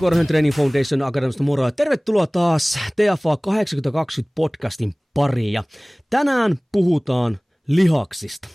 Korhonen Training Foundation Akademista moro. Tervetuloa taas TFA 8020 podcastin pariin. Ja tänään puhutaan lihaksista.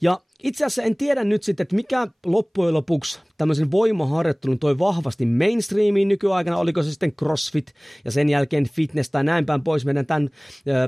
Ja itse asiassa en tiedä nyt sitten, että mikä loppujen lopuksi tämmöisen voimaharjoittelun toi vahvasti mainstreamiin nykyaikana, oliko se sitten crossfit ja sen jälkeen fitness tai näin päin pois. Meidän tämän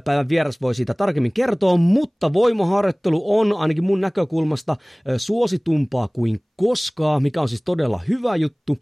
päivän vieras voi siitä tarkemmin kertoa, mutta voimaharjoittelu on ainakin mun näkökulmasta suositumpaa kuin koskaan, mikä on siis todella hyvä juttu.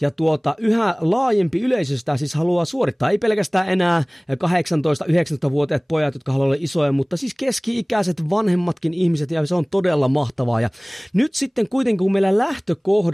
Ja tuota, yhä laajempi yleisö sitä siis haluaa suorittaa, ei pelkästään enää 18-19-vuotiaat pojat, jotka haluaa olla isoja, mutta siis keski-ikäiset vanhemmatkin ihmiset, ja se on todella mahtavaa. Ja nyt sitten kuitenkin, kun meillä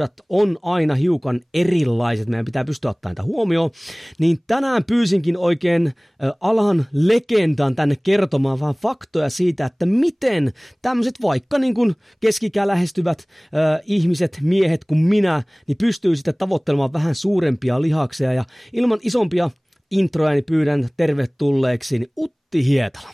lähtökohdat on aina hiukan erilaiset, meidän pitää pystyä ottamaan tätä huomioon, niin tänään pyysinkin oikein alan legendan tänne kertomaan vähän faktoja siitä, että miten tämmöiset vaikka niin kuin keskikää lähestyvät äh, ihmiset, miehet kuin minä, niin pystyy sitten tavoittelemaan vähän suurempia lihaksia ja ilman isompia introja niin pyydän tervetulleeksi niin Utti Hietala.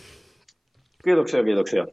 Kiitoksia, kiitoksia.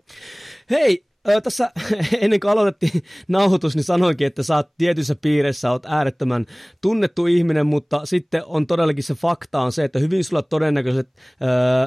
Hei, tässä ennen kuin aloitettiin nauhoitus, niin sanoinkin, että sä oot tietyissä piirissä, oot äärettömän tunnettu ihminen, mutta sitten on todellakin se fakta on se, että hyvin sulla todennäköiset...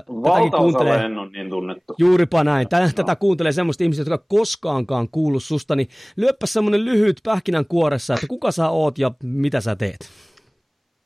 Valtaosalle en ole niin tunnettu. Juuripa näin. Tätä, no. tätä kuuntelee semmoista ihmisiä, jotka koskaankaan kuulu susta, niin lyöppä semmoinen lyhyt pähkinän kuoressa, että kuka sä oot ja mitä sä teet?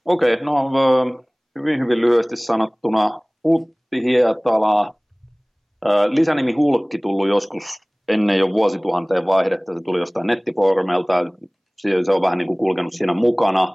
Okei, okay, no hyvin hyvin lyhyesti sanottuna Utti Hietala, lisänimi Hulkki tullut joskus ennen jo vuosituhanteen vaihdetta, se tuli jostain nettifoorumeilta, se on vähän niin kuin kulkenut siinä mukana.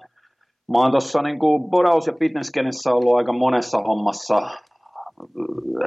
Mä oon tuossa niin bodaus- ja fitnesskenessä ollut aika monessa hommassa,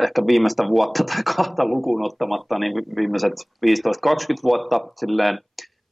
ehkä viimeistä vuotta tai kahta lukuun ottamatta, niin viimeiset 15-20 vuotta silleen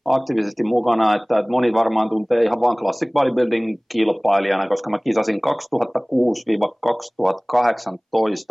aktiivisesti mukana, että, että moni varmaan tuntee ihan vain classic bodybuilding kilpailijana, koska mä kisasin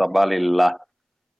2006-2018 välillä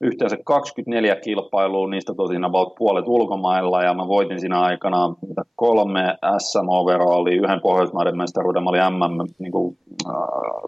yhteensä 24 kilpailua, niistä tosin about puolet ulkomailla, ja mä voitin siinä aikana kolme SM overallia, yhden Pohjoismaiden mestaruuden, mä olin MM niin kuin, äh,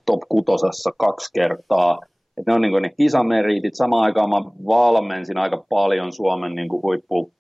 top kutosessa kaksi kertaa, et ne on niin kuin ne kisameriitit, samaan aikaan mä valmensin aika paljon Suomen niin kuin huippu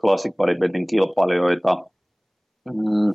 classic bodybuilding kilpailijoita, mm.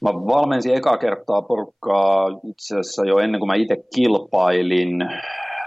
Mä valmensin eka kertaa porukkaa itse asiassa jo ennen kuin mä itse kilpailin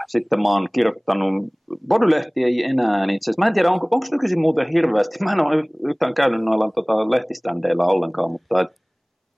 sitten mä oon kirjoittanut, Bodylehti ei enää itse asiassa, mä en tiedä, onko, onko nykyisin muuten hirveästi, mä en ole yhtään käynyt noilla tota, lehtiständeillä ollenkaan, mutta et,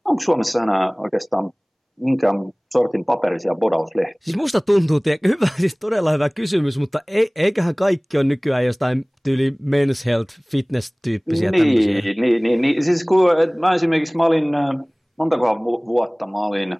onko Suomessa enää oikeastaan minkään sortin paperisia bodauslehtiä? Siis musta tuntuu, tiedä, hyvä, siis todella hyvä kysymys, mutta ei, eiköhän kaikki ole nykyään jostain tyyli men's health fitness-tyyppisiä niin, tämmöisiä. Niin, niin, niin, siis kun et mä esimerkiksi, mä olin, äh, montakohan vuotta mä olin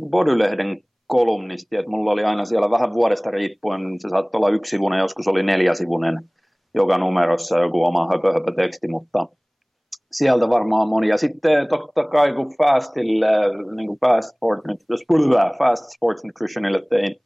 Bodylehden kolumnisti, että mulla oli aina siellä vähän vuodesta riippuen, se saattoi olla yksivuinen, joskus oli neljäsivuinen joka numerossa joku oma höpö, höpö teksti, mutta sieltä varmaan moni. Ja sitten totta kai kun Fastille, niin kuin Fast, Sport, Fast Sports Nutritionille tein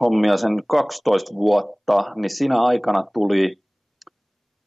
hommia sen 12 vuotta, niin siinä aikana tuli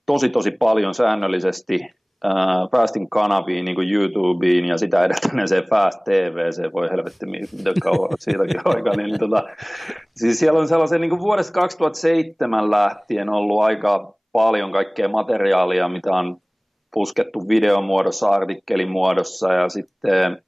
tosi tosi paljon säännöllisesti äh, Fastin kanaviin, niin kuin YouTubeen ja sitä se Fast TV, se voi helvetti mitä kauan siitäkin aikaa, niin, niin tota, siis siellä on sellaisen niin kuin vuodesta 2007 lähtien ollut aika paljon kaikkea materiaalia, mitä on puskettu videomuodossa, artikkelimuodossa ja sitten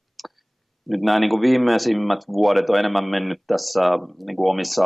nyt nämä niin kuin viimeisimmät vuodet on enemmän mennyt tässä niin kuin omissa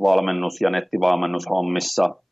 valmennus- ja nettivalmennushommissa –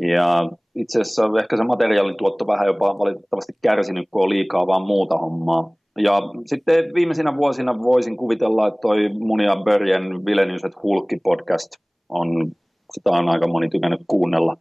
ja itse asiassa ehkä se materiaalituotto vähän jopa valitettavasti kärsinyt, kun on liikaa vaan muuta hommaa. Ja sitten viimeisinä vuosina voisin kuvitella, että toi mun ja Börjen Vileniuset Hulkki-podcast on, sitä on aika moni tykännyt kuunnella.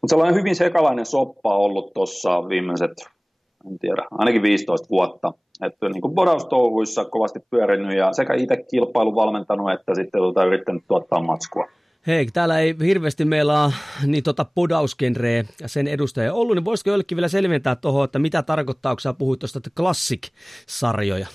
Mutta sellainen hyvin sekalainen soppa ollut tuossa viimeiset en tiedä, ainakin 15 vuotta. Että niin kuin kovasti pyörinyt ja sekä itse kilpailu valmentanut että sitten tuota, yrittänyt tuottaa matskua. Hei, täällä ei hirveästi meillä ole niin tota podausgenreä ja sen edustaja ollut, niin voisiko jollekin vielä selventää tuohon, että mitä tarkoittaa, kun sä puhuit tuosta Classic-sarjoja?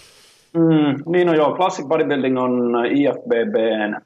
Mm, niin no joo, Classic Bodybuilding on IFBBn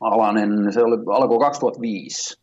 alainen, se oli, alkoi 2005.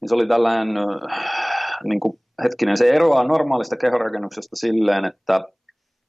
Niin se oli tällainen, niin kuin, hetkinen, se eroaa normaalista kehorakennuksesta silleen, että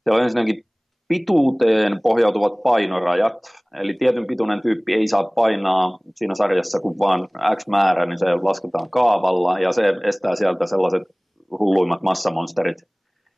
se on ensinnäkin pituuteen pohjautuvat painorajat, eli tietyn pituinen tyyppi ei saa painaa siinä sarjassa kuin vain X määrä, niin se lasketaan kaavalla, ja se estää sieltä sellaiset hulluimmat massamonsterit,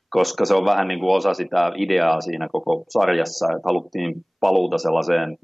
koska se on vähän niin kuin osa sitä ideaa siinä koko sarjassa, että haluttiin paluuta sellaiseen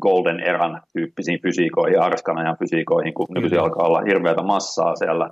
golden eran tyyppisiin fysiikoihin, arskan ajan fysiikoihin, kun nykyisin alkaa olla hirveätä massaa siellä.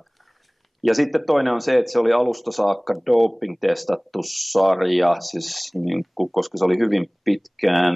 Ja sitten toinen on se, että se oli alusta saakka doping-testattu sarja, siis niin kuin, koska se oli hyvin pitkään,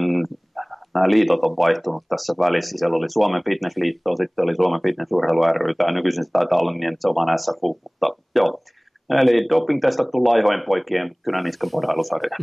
nämä liitot on vaihtunut tässä välissä, siellä oli Suomen Fitnessliitto, sitten oli Suomen Fitnessurheilu ry, ja nykyisin se taitaa olla niin, että se on vain SFU, mutta joo. Eli doping-testattu laihojen poikien kynäniskapodailusarja.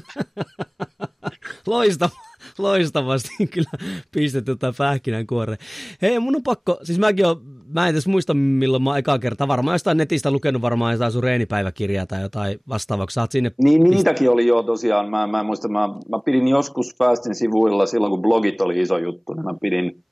Loistavaa loistavasti kyllä pistetty tai pähkinänkuoreen. Hei, mun on pakko, siis mäkin on, mä en edes muista milloin mä oon ekaa kertaa, varmaan jostain netistä lukenut varmaan jotain sun reenipäiväkirjaa tai jotain vastaavaa, sinne... Niin, niitäkin oli jo tosiaan, mä, mä muistan, mä, mä pidin joskus Fastin sivuilla silloin, kun blogit oli iso juttu, niin mä pidin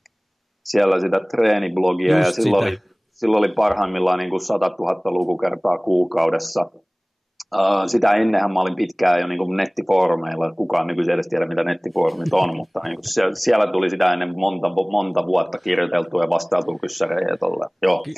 siellä sitä treeniblogia Just ja silloin sitä. oli, silloin oli parhaimmillaan niin kuin 100 000 lukukertaa kuukaudessa Uh, sitä ennenhän mä olin pitkään jo niin kuin nettifoorumeilla, kukaan nykyisin edes tiedä mitä nettifoorumit on, mutta niin kuin siellä, siellä tuli sitä ennen monta, monta vuotta kirjoiteltua ja vastailtua kyssäreihin ja tolle. Joo. Ky-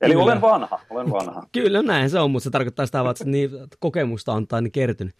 Eli Kyllä. olen vanha, olen vanha. Kyllä, näin se on, mutta se tarkoittaa sitä, että niin kokemusta on tai niin kertynyt.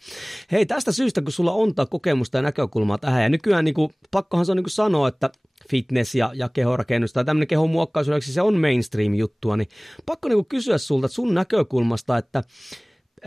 Hei, tästä syystä, kun sulla on kokemusta ja näkökulmaa tähän, ja nykyään niin kuin, pakkohan se on niin kuin sanoa, että fitness ja, ja kehorakennus tai tämmöinen kehon muokkaus, se on mainstream-juttua, niin pakko niin kuin kysyä sulta sun näkökulmasta, että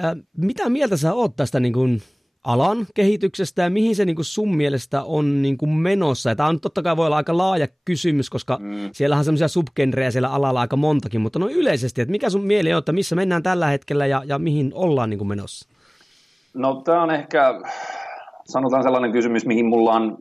Äh, mitä mieltä sä oot tästä niin kuin alan kehityksestä ja mihin se niin kuin sun mielestä on niin kuin menossa? Tämä on totta kai voi olla aika laaja kysymys, koska mm. siellä on semmoisia subgenrejä siellä alalla aika montakin, mutta no yleisesti, että mikä sun mieli on, että missä mennään tällä hetkellä ja, ja mihin ollaan niin kuin menossa? No tämä on ehkä, sanotaan sellainen kysymys, mihin mulla on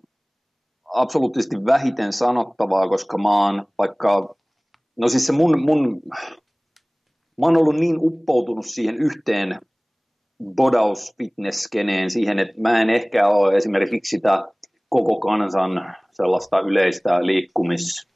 absoluuttisesti vähiten sanottavaa, koska mä oon vaikka, no siis se mun, mun mä oon ollut niin uppoutunut siihen yhteen bodaus fitness siihen, että mä en ehkä ole esimerkiksi sitä koko kansan sellaista yleistä liikkumis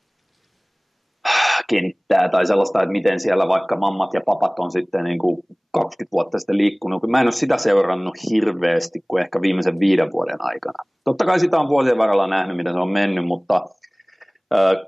kenttää tai sellaista, että miten siellä vaikka mammat ja papat on sitten niin kuin 20 vuotta sitten liikkunut. Mä en ole sitä seurannut hirveästi kuin ehkä viimeisen viiden vuoden aikana. Totta kai sitä on vuosien varrella nähnyt, miten se on mennyt, mutta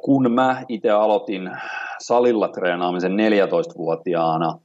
kun mä itse aloitin salilla treenaamisen 14-vuotiaana,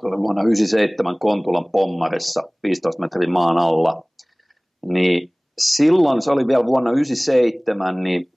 se oli vuonna 97 Kontulan pommarissa 15 metrin maan alla, niin silloin se oli vielä vuonna 97, niin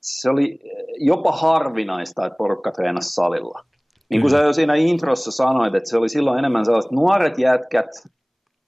se oli jopa harvinaista, että porukka treenasi salilla. Niin kuin sä jo siinä introssa sanoit, että se oli silloin enemmän sellaiset nuoret jätkät,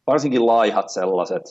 varsinkin laihat sellaiset,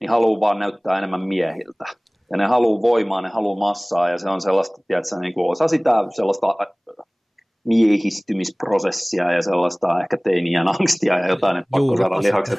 niin haluaa vaan näyttää enemmän miehiltä ja ne haluaa voimaa, ne haluaa massaa, ja se on sellaista, tiedätkö, niin kuin osa sitä sellaista miehistymisprosessia ja sellaista ehkä teinien angstia ja jotain, että pakko saada lihakset.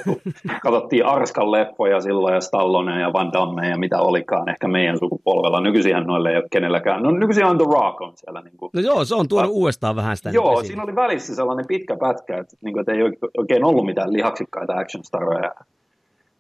Katsottiin Arskan leppoja silloin ja Stallone ja Van Damme ja mitä olikaan ehkä meidän sukupolvella. Nykyisin noille ei ole kenelläkään. No nykyisin on The Rock on siellä. Niin kuin. No joo, se on tuonut uudestaan vähän sitä. Joo, siinä oli välissä sellainen pitkä pätkä, että, niin kuin, että ei oikein ollut mitään lihaksikkaita action staroja.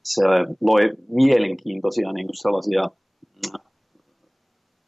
Se loi mielenkiintoisia niin kuin sellaisia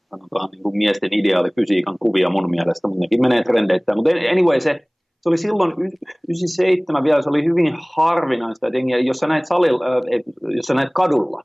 sanotaan niin kuin miesten ideaalifysiikan kuvia mun mielestä, mutta nekin menee trendeittäin. Mutta anyway, se, se oli silloin 97 vielä, se oli hyvin harvinaista, että jos sä näet, salilla, äh, jos sä näet kadulla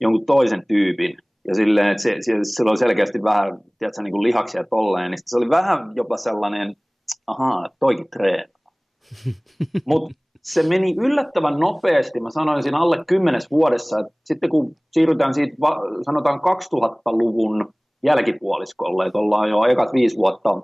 jonkun toisen tyypin, ja silleen, että se, se, sillä oli selkeästi vähän tiedätkö, niin kuin lihaksia tolleen, niin se oli vähän jopa sellainen, ahaa, toikin treenaa. Mutta se meni yllättävän nopeasti, mä sanoisin alle kymmenes vuodessa, että sitten kun siirrytään siitä, sanotaan 2000-luvun jälkipuoliskolle, että ollaan jo ekat viisi vuotta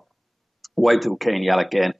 Y2Kn jälkeen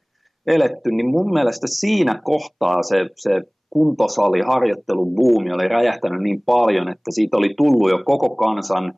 eletty, niin mun mielestä siinä kohtaa se, se kuntosali harjoittelun buumi oli räjähtänyt niin paljon, että siitä oli tullut jo koko kansan,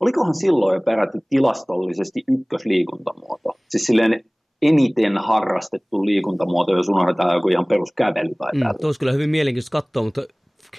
olikohan silloin jo peräti tilastollisesti ykkösliikuntamuoto. Siis silleen eniten harrastettu liikuntamuoto, jos unohdetaan joku ihan peruskävely tai mm, Tuo olisi kyllä hyvin mielenkiintoista katsoa, mutta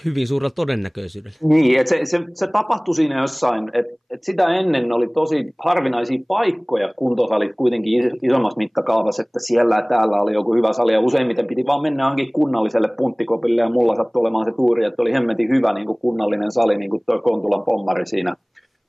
hyvin suurella todennäköisyydellä. Niin, että se, se, se tapahtui siinä jossain, että et sitä ennen oli tosi harvinaisia paikkoja kuntosalit kuitenkin isommassa mittakaavassa, että siellä ja täällä oli joku hyvä sali ja useimmiten piti vaan mennä johonkin kunnalliselle punttikopille ja mulla sattui olemaan se tuuri, että oli hemmetin hyvä niin kuin kunnallinen sali, niin kuin tuo Kontulan pommari siinä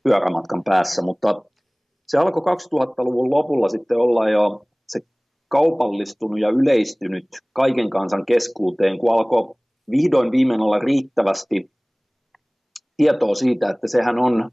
pyörämatkan päässä, mutta se alkoi 2000-luvun lopulla sitten olla jo kaupallistunut ja yleistynyt kaiken kansan keskuuteen, kun alkoi vihdoin viimein olla riittävästi tietoa siitä, että sehän on,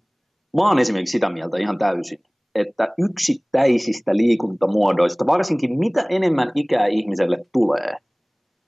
mä oon esimerkiksi sitä mieltä ihan täysin, että yksittäisistä liikuntamuodoista, varsinkin mitä enemmän ikää ihmiselle tulee,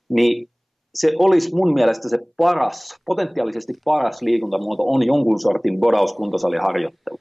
niin se olisi mun mielestä se paras, potentiaalisesti paras liikuntamuoto on jonkun sortin bodauskuntosaliharjoittelu.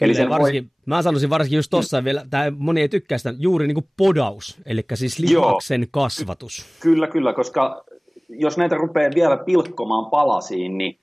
Eli sen varsinkin, voi... Mä sanoisin varsinkin just tuossa mm. vielä, tämä moni ei tykkää sitä, juuri niin kuin podaus, eli siis lihaksen Joo. kasvatus. Kyllä, kyllä, koska jos näitä rupeaa vielä pilkkomaan palasiin, niin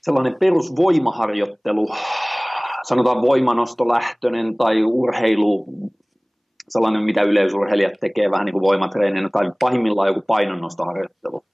sellainen perusvoimaharjoittelu, sanotaan voimanostolähtöinen tai urheilu, sellainen mitä yleisurheilijat tekee vähän niin kuin voimatreeninä tai pahimmillaan joku painonnostoharjoittelu.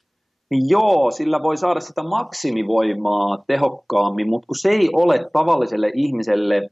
Niin joo, sillä voi saada sitä maksimivoimaa tehokkaammin, mutta kun se ei ole tavalliselle ihmiselle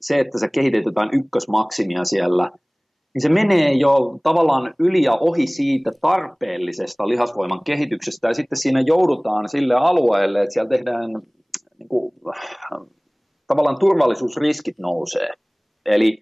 se, että se kehitetään ykkösmaksimia siellä, niin se menee jo tavallaan yli ja ohi siitä tarpeellisesta lihasvoiman kehityksestä, ja sitten siinä joudutaan sille alueelle, että siellä tehdään niin kuin, tavallaan turvallisuusriskit nousee. Eli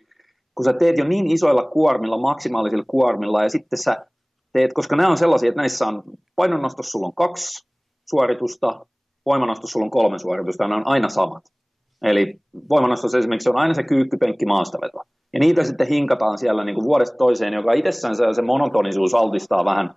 kun sä teet jo niin isoilla kuormilla, maksimaalisilla kuormilla, ja sitten sä teet, koska nämä on sellaisia, että näissä on painonnostossa sulla on kaksi suoritusta, voimanostossa sulla on kolme suoritusta, ja ne on aina samat. Eli voimanostossa esimerkiksi on aina se kyykkypenkki maastaveto. Ja niitä sitten hinkataan siellä niin kuin vuodesta toiseen, joka itsessään se, se monotonisuus altistaa vähän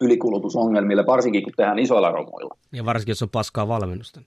ylikulutusongelmille, varsinkin kun tehdään isoilla romuilla. Ja varsinkin, jos on paskaa valmennusta.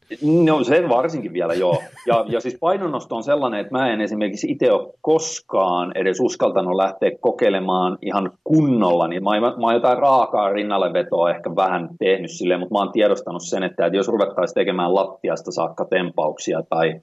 No se varsinkin vielä, joo. Ja, ja siis painonnosto on sellainen, että mä en esimerkiksi itse ole koskaan edes uskaltanut lähteä kokeilemaan ihan kunnolla. Niin mä, mä, mä oon jotain raakaa rinnalle vetoa ehkä vähän tehnyt silleen, mutta mä oon tiedostanut sen, että, että jos ruvettaisiin tekemään lattiasta saakka tempauksia tai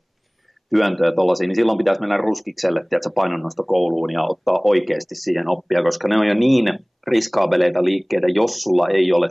työntöjä tuollaisia, niin silloin pitäisi mennä ruskikselle tiedätkö, painonnostokouluun ja ottaa oikeasti siihen oppia, koska ne on jo niin riskaabeleita liikkeitä, jos sulla ei ole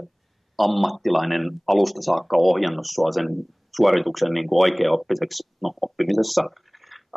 ammattilainen alusta saakka ohjannut sua sen suorituksen niin kuin oppiseksi no, oppimisessa.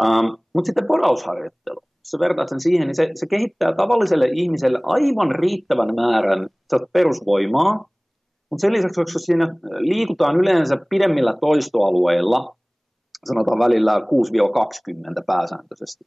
Ähm, Mutta sitten porausharjoittelu, jos sä vertaat sen siihen, niin se, se kehittää tavalliselle ihmiselle aivan riittävän määrän perusvoimaa, mutta sen lisäksi, koska siinä liikutaan yleensä pidemmillä toistoalueilla, sanotaan välillä 6-20 pääsääntöisesti.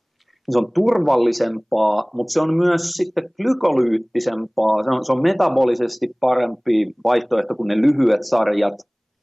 Se on turvallisempaa, mutta se on myös sitten glykolyyttisempaa, se on, se on metabolisesti parempi vaihtoehto kuin ne lyhyet sarjat.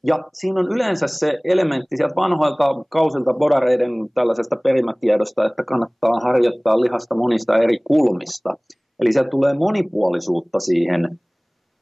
Ja siinä on yleensä se elementti sieltä vanhoilta kausilta bodareiden tällaisesta perimätiedosta, että kannattaa harjoittaa lihasta monista eri kulmista. Eli sieltä tulee monipuolisuutta siihen,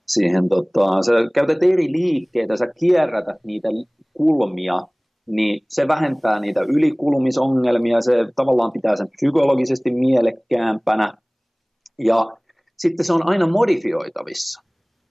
siihen tota, sä käytät eri liikkeitä, sä kierrätät niitä kulmia niin se vähentää niitä ylikulumisongelmia, se tavallaan pitää sen psykologisesti mielekkäämpänä, ja sitten se on aina modifioitavissa.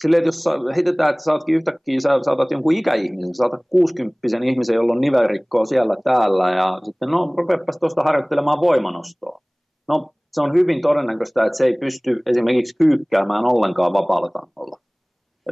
Silleen, että jos heitetään, että saatkin yhtäkkiä, sä saatat jonkun ikäihmisen, saatat 60 ihmisen, jolla on nivelrikkoa siellä täällä, ja sitten no, rupeapas tuosta harjoittelemaan voimanostoa. No, se on hyvin todennäköistä, että se ei pysty esimerkiksi kyykkäämään ollenkaan vapaalla tangolla.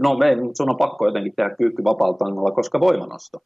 No, ei, sun on pakko jotenkin tehdä kyykky vapaalla tangolla, koska voimanosto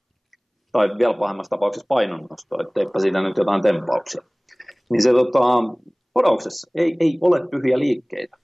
tai vielä pahemmassa tapauksessa painonnosto, etteipä siitä nyt jotain tempauksia. Niin se tota, podauksessa ei, ei ole pyhiä liikkeitä.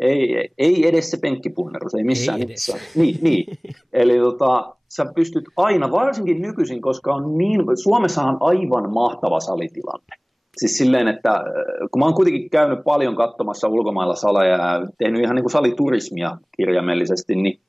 Ei, ei edes se penkkipunnerus, ei missään ei. Niin, niin. Eli tota, sä pystyt aina, varsinkin nykyisin, koska on niin, Suomessa on aivan mahtava salitilanne. Siis silleen, että äh, kun mä oon kuitenkin käynyt paljon katsomassa ulkomailla saleja ja tehnyt ihan niin kuin saliturismia kirjaimellisesti, niin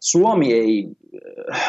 Suomi ei,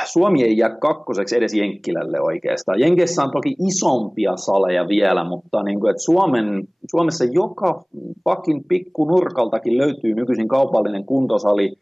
Suomi ei jää kakkoseksi edes Jenkkilälle oikeastaan. Jenkeissä on toki isompia saleja vielä, mutta niin kuin, että Suomen, Suomessa joka pakin pikku nurkaltakin löytyy nykyisin kaupallinen kuntosali.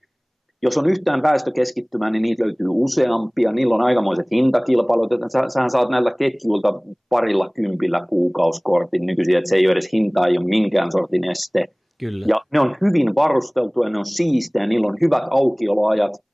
Jos on yhtään väestökeskittymää, niin niitä löytyy useampia. Niillä on aikamoiset hintakilpailut. Sä, sähän saat näillä ketjuilta parilla kympillä kuukauskortin nykyisin, että se ei ole edes hinta, ei ole minkään sortin este. Kyllä. Ja ne on hyvin varusteltuja, ne on siistejä, niillä on hyvät aukioloajat –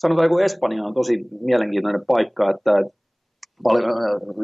sanotaan, kun Espanja on tosi mielenkiintoinen paikka, että paljon,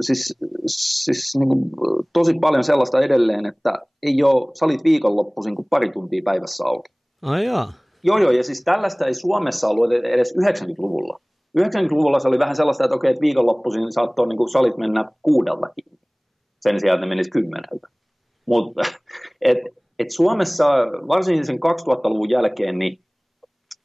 siis, siis niin kuin, tosi paljon sellaista edelleen, että ei ole salit viikonloppuisin kuin pari tuntia päivässä auki. Ai jaa. Joo, joo, ja siis tällaista ei Suomessa ollut edes 90-luvulla. 90-luvulla se oli vähän sellaista, että okei, että viikonloppuisin saattoi niin kuin salit mennä kuudeltakin, sen sijaan, että ne menisi kymmeneltä. Mutta et, et Suomessa, varsinkin sen 2000-luvun jälkeen, niin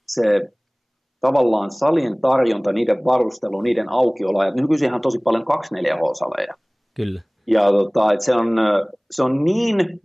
se tavallaan salien tarjonta, niiden varustelu, niiden aukiolo, ja nykyisin on tosi paljon 24H-saleja. Kyllä. Ja tota, et se, on, se on niin,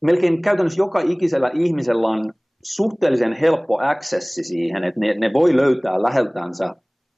melkein käytännössä joka ikisellä ihmisellä on suhteellisen helppo accessi siihen, että ne, ne voi löytää läheltänsä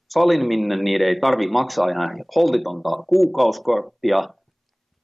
salin, minne niiden ei tarvitse maksaa ihan holtitonta kuukauskorttia,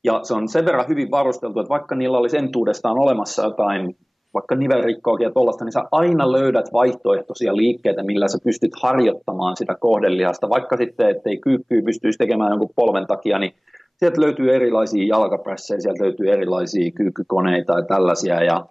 ja se on sen verran hyvin varusteltu, että vaikka niillä olisi entuudestaan olemassa jotain, vaikka nivelrikkoakin ja tuollaista, niin sä aina löydät vaihtoehtoisia liikkeitä, millä sä pystyt harjoittamaan sitä kohdelihasta, vaikka sitten, ettei kyykkyy pystyisi tekemään jonkun polven takia, niin sieltä löytyy erilaisia jalkapressejä, sieltä löytyy erilaisia kyykkykoneita ja tällaisia, ja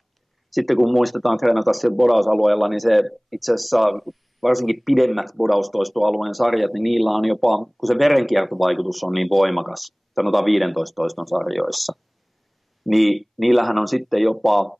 sitten kun muistetaan treenata siellä bodausalueella, niin se itse asiassa varsinkin pidemmät bodaustoistoalueen sarjat, niin niillä on jopa, kun se verenkiertovaikutus on niin voimakas, sanotaan 15 toiston sarjoissa, niin niillähän on sitten jopa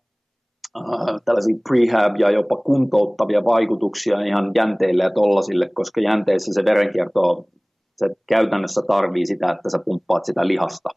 tällaisia prehab ja jopa kuntouttavia vaikutuksia ihan jänteille ja tollasille, koska jänteissä se verenkierto se käytännössä tarvii sitä, että sä pumppaat sitä lihasta.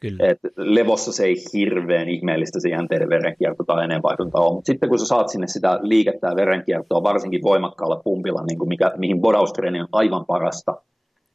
Kyllä. Et levossa se ei hirveän ihmeellistä se jänteiden verenkierto tai aineenvaihdunta ole, mutta sitten kun sä saat sinne sitä liikettä ja verenkiertoa varsinkin voimakkaalla pumpilla, niin kuin mikä, mihin bodaustreeni on aivan parasta,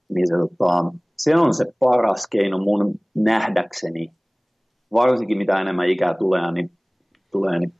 niin se, tota, se on se paras keino mun nähdäkseni, varsinkin mitä enemmän ikää tulee, niin, tulee, niin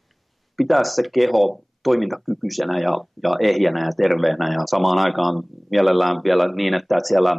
pitää se keho toimintakykyisenä ja, ja ehjänä ja terveenä ja samaan aikaan mielellään vielä niin, että siellä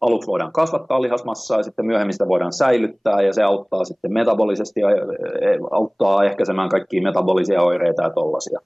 aluksi voidaan kasvattaa lihasmassaa ja sitten myöhemmin sitä voidaan säilyttää ja se auttaa sitten metabolisesti ja auttaa ehkäisemään kaikkia metabolisia oireita ja tollaisia.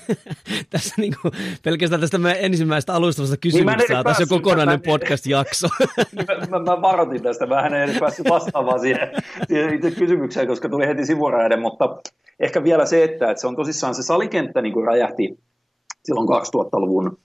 tässä niin kuin, pelkästään tästä meidän ensimmäisestä alustavasta kysymyksestä niin tässä on kokonainen mä, podcast-jakso. mä, mä, mä varoitin tästä, mä en edes päässyt vastaamaan siihen, siihen itse kysymykseen, koska tuli heti sivuraiden, mutta ehkä vielä se, että, että se on tosissaan se salikenttä niin kuin räjähti silloin 2000-luvun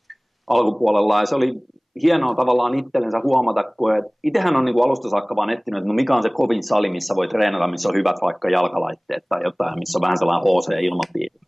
alkupuolella ja se oli hienoa tavallaan itsellensä huomata, kun itsehän on niin kuin alusta saakka vaan etsinyt, että no mikä on se kovin sali, missä voi treenata, missä on hyvät vaikka jalkalaitteet tai jotain, missä on vähän sellainen HC-ilmapiiri.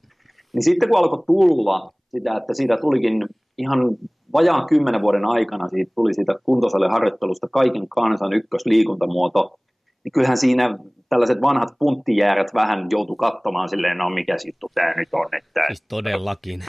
Niin sitten kun alkoi tulla sitä, että siitä tulikin ihan vajaan kymmenen vuoden aikana, siitä tuli siitä kuntosaliharjoittelusta kaiken kansan ykkösliikuntamuoto, niin kyllähän siinä tällaiset vanhat punttijäärät vähän joutu katsomaan silleen, no mikä sitten tämä nyt on. Että... Siis todellakin.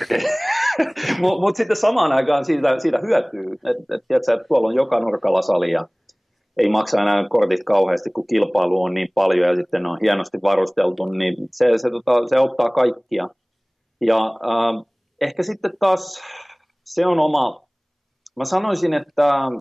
Mutta mut sitten samaan aikaan siitä, siitä hyötyy, että et, et, et, tuolla on joka nurkalla sali ja ei maksa enää kortit kauheasti, kun kilpailu on niin paljon ja sitten on hienosti varusteltu, niin se, se, tota, se auttaa kaikkia. Ja äh, ehkä sitten taas se on oma, mä sanoisin, että äh,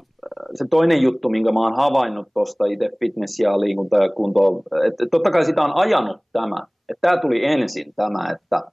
se toinen juttu, minkä mä oon havainnut tuosta itse fitness ja liikunta ja kunto, että totta kai sitä on ajanut tämä, että tämä tuli ensin tämä, että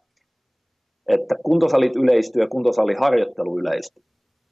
että kuntosalit yleistyy ja kuntosaliharjoittelu yleistyy.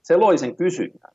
Se loi sen kysynnän.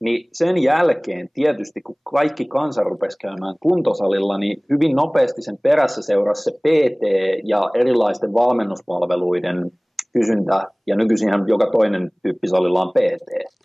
Niin sen jälkeen tietysti, kun kaikki kansa rupesi käymään kuntosalilla, niin hyvin nopeasti sen perässä seurasi se PT ja erilaisten valmennuspalveluiden kysyntä, ja nykyisinhän joka toinen tyyppisalilla on PT.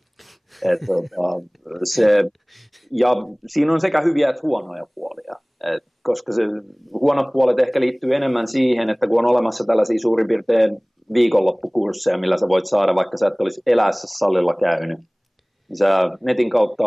Et, tota, se, ja siinä on sekä hyviä että huonoja puolia, et, koska se huonot puolet ehkä liittyy enemmän siihen, että kun on olemassa tällaisia suurin piirtein viikonloppukursseja, millä sä voit saada, vaikka sä et olisi elässä salilla käynyt. Niin sä netin kautta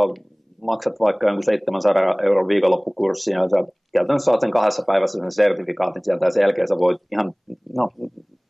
maksat vaikka jonkun 700 euron viikonloppukurssin ja sä käytännössä saat sen kahdessa päivässä sen sertifikaatin sieltä ja sen jälkeen sä voit ihan, no,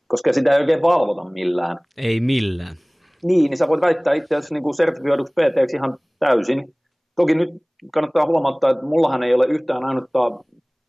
koska sitä ei oikein valvota millään. Ei millään. Niin, niin sä voit väittää itse asiassa niin sertifioiduksi PT ihan täysin. Toki nyt kannattaa huomauttaa, että mullahan ei ole yhtään ainutta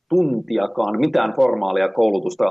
tuntiakaan mitään formaalia koulutusta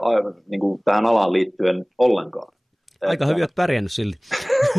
niin kuin tähän alaan liittyen ollenkaan. Aika hyvin olet pärjännyt silti.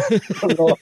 no,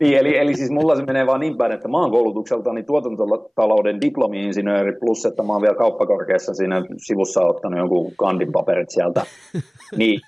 niin, eli, eli siis mulla se menee vaan niin päin, että mä oon koulutukseltani tuotantotalouden diplomi-insinööri, plus että mä oon vielä kauppakorkeassa siinä sivussa ottanut jonkun kandin paperit sieltä. Niin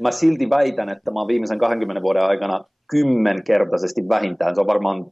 mä silti väitän, että mä oon viimeisen 20 vuoden aikana kymmenkertaisesti vähintään, se on varmaan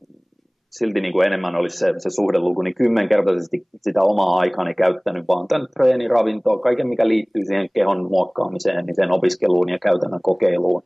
silti niin kuin enemmän olisi se, se suhdeluku, niin kymmenkertaisesti sitä omaa aikaani käyttänyt vaan tämän treeni, ravintoon, kaiken mikä liittyy siihen kehon muokkaamiseen, niin sen opiskeluun ja käytännön kokeiluun.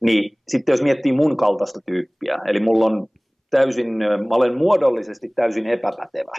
Niin sitten jos miettii mun kaltaista tyyppiä, eli mulla on täysin, mä olen muodollisesti täysin epäpätevä.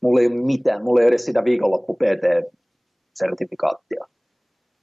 Mulla ei ole mitään, mulla ei edes sitä viikonloppu PT-sertifikaattia.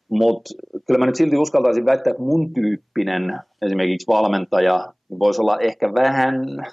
Mutta kyllä mä nyt silti uskaltaisin väittää, että mun tyyppinen esimerkiksi valmentaja voisi olla ehkä vähän,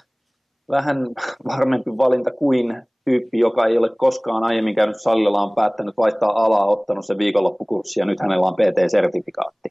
vähän varmempi valinta kuin tyyppi, joka ei ole koskaan aiemmin käynyt salilla, on päättänyt vaihtaa alaa, ottanut sen viikonloppukurssi ja nyt hänellä on PT-sertifikaatti.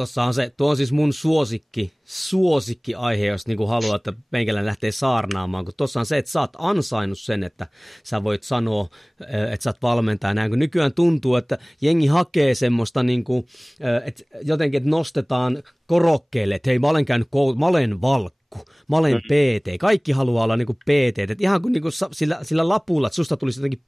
Tuossa on se, tuo on siis mun suosikki, suosikki aihe, jos niinku haluaa, että meikällä lähtee saarnaamaan, kun tuossa on se, että sä oot ansainnut sen, että sä voit sanoa, eh, että sä oot valmentaja näin, kun nykyään tuntuu, että jengi hakee semmoista niinku, eh, että jotenkin, että nostetaan korokkeelle, että hei mä olen käynyt koulu, mä olen valkku, mä olen mm. PT, kaikki haluaa olla niinku PT, että ihan kuin niinku sillä, sillä lapulla, että susta tulisi jotenkin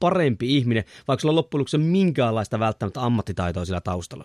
parempi ihminen, vaikka sulla on loppujen lopuksi minkäänlaista välttämättä ammattitaitoa sillä taustalla.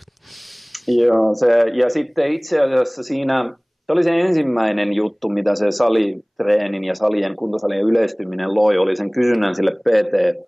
Joo, se, ja sitten itse asiassa siinä, se oli se ensimmäinen juttu, mitä se salitreenin ja salien, kuntosalien yleistyminen loi, oli sen kysynnän sille PT,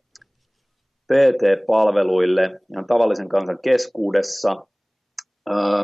PT-palveluille ihan tavallisen kansan keskuudessa.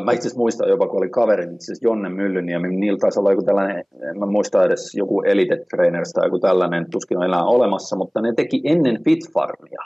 mä itse asiassa muistan jopa, kun oli kaveri, itse asiassa Jonne Myllyniemi, niillä taisi olla joku tällainen, en mä muista edes joku Elite tai joku tällainen, tuskin on enää olemassa, mutta ne teki ennen Fitfarmia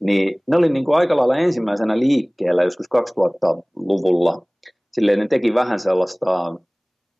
niin ne oli niin kuin aika lailla ensimmäisenä liikkeellä joskus 2000-luvulla. Silleen ne teki vähän sellaista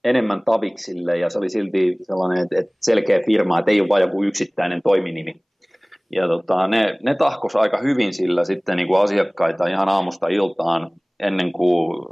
enemmän taviksille ja se oli silti sellainen että selkeä firma, että ei ole vain joku yksittäinen toiminimi. Ja tota, ne, ne tahkos aika hyvin sillä sitten niin kuin asiakkaita ihan aamusta iltaan ennen kuin,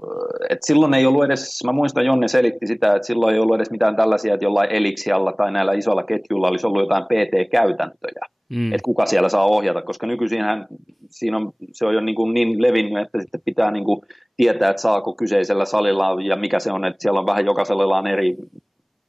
että silloin ei ollut edes, mä muistan Jonne selitti sitä, että silloin ei ollut edes mitään tällaisia, että jollain Elixialla tai näillä isoilla ketjuilla olisi ollut jotain PT-käytäntöjä mm. että kuka siellä saa ohjata, koska nykyisinhän siinä on, se on jo niin, kuin niin levinnyt, että sitten pitää niin kuin tietää, että saako kyseisellä salilla ja mikä se on, että siellä on vähän jokaisella on eri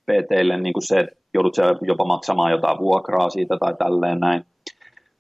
PTille niin kuin se, että joudut jopa maksamaan jotain vuokraa siitä tai tälleen näin.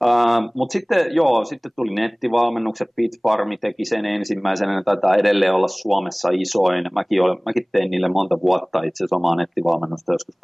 Uh, Mutta sitten, joo, sitten tuli nettivalmennukset, Bitfarmi teki sen ensimmäisenä, taitaa edelleen olla Suomessa isoin. Mäkin, olen, mäkin tein niille monta vuotta itse asiassa omaa nettivalmennusta joskus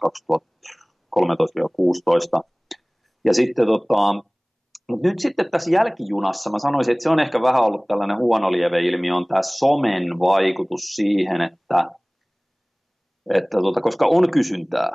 2013-2016. Ja sitten tota, mutta nyt sitten tässä jälkijunassa mä sanoisin, että se on ehkä vähän ollut tällainen huono lieveilmiö, on tämä somen vaikutus siihen, että, että tota, koska on kysyntää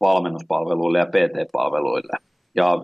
valmennuspalveluille ja PT-palveluille. Ja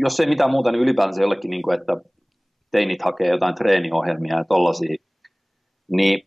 jos ei mitään muuta, niin ylipäänsä jollekin, niin kuin, että teinit hakee jotain treeniohjelmia ja tollaisia, niin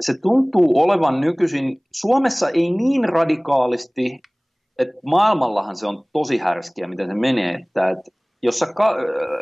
se tuntuu olevan nykyisin, Suomessa ei niin radikaalisti et maailmallahan se on tosi härskiä, miten se menee, että et, jos sä, ka-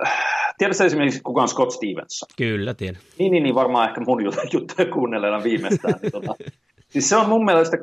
äh, tiedätkö esimerkiksi kuka on Scott Stevenson? Kyllä, tiedän. Niin, niin, niin varmaan ehkä mun juttuja kuunnelleena viimeistään. niin, tota, siis se on mun mielestä,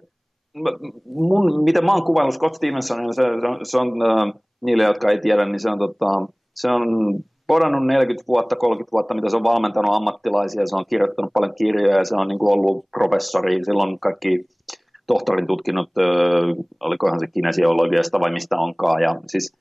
mun, miten mä oon kuvaillut Scott Stevensonin, se, se on, se on äh, niille, jotka ei tiedä, niin se on, tota, se on podannut 40 vuotta, 30 vuotta, mitä se on valmentanut ammattilaisia, se on kirjoittanut paljon kirjoja ja se on niin kuin ollut professori, silloin kaikki tohtorin tutkinnut, olikohan se kinesiologiasta vai mistä onkaan. Ja siis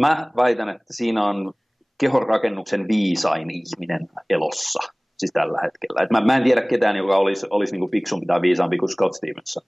mä väitän, että siinä on kehonrakennuksen viisain ihminen elossa siis tällä hetkellä. Et mä, mä en tiedä ketään, joka olisi, olisi niin kuin fiksumpi tai viisaampi kuin Scott Stevenson.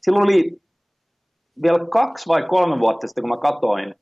Silloin oli vielä kaksi vai kolme vuotta sitten, kun mä katoin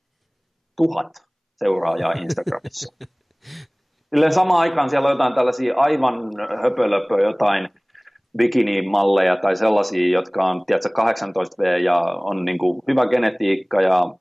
tuhat seuraajaa Instagramissa. Silleen samaan aikaan siellä on jotain tällaisia aivan höpölöpö, jotain bikini-malleja tai sellaisia, jotka on tiedätkö, 18V ja on niin kuin hyvä genetiikka ja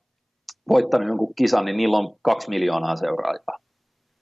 voittanut jonkun kisan, niin niillä on kaksi miljoonaa seuraajaa.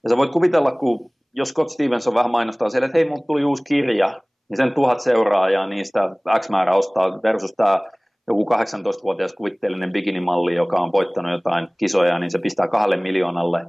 Ja sä voit kuvitella, kun jos Scott Stevenson vähän mainostaa siellä, että hei, mulla tuli uusi kirja, niin sen tuhat seuraajaa niistä X määrä ostaa versus tämä joku 18-vuotias kuvitteellinen bikinimalli, joka on voittanut jotain kisoja, niin se pistää kahdelle miljoonalle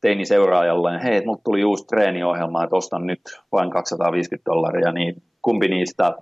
teini seuraajalle, hei, mulla tuli uusi treeniohjelma, että ostan nyt vain 250 dollaria, niin kumpi niistä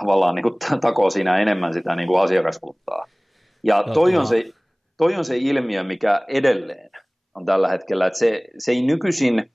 tavallaan niin kuin takoo siinä enemmän sitä niin kuin asiakaskuntaa. Ja toi on, se, toi on se ilmiö, mikä edelleen on tällä hetkellä, että se, se ei nykyisin,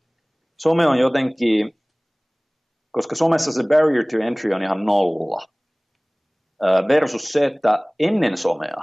some on jotenkin, koska somessa se barrier to entry on ihan nolla, versus se, että ennen somea,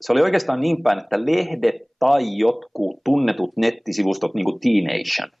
se oli oikeastaan niin päin, että lehdet tai jotkut tunnetut nettisivustot, niin kuin Teenation,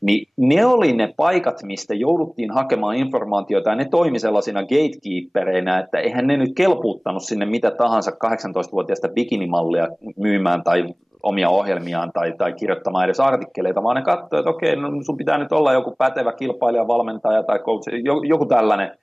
niin ne oli ne paikat, mistä jouduttiin hakemaan informaatiota, ja ne toimi sellaisina gatekeepereinä, että eihän ne nyt kelpuuttanut sinne mitä tahansa 18-vuotiaista bikinimallia myymään tai omia ohjelmiaan tai, tai kirjoittamaan edes artikkeleita, vaan ne katsoivat, että okei, no sun pitää nyt olla joku pätevä kilpailija, valmentaja tai coach, joku tällainen.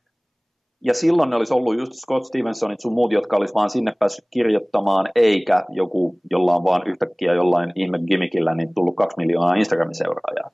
ja silloin ne olisi ollut just Scott Stevensonit sun muut, jotka olisi vaan sinne päässyt kirjoittamaan, eikä joku, jolla on vaan yhtäkkiä jollain ihme gimmickillä, niin tullut kaksi miljoonaa Instagramin seuraajaa.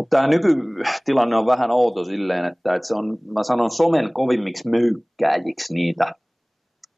Mutta tämä nykytilanne on vähän outo silleen, että, että se on, mä sanon somen kovimmiksi möykkääjiksi niitä,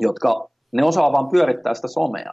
jotka ne osaa vaan pyörittää sitä somea.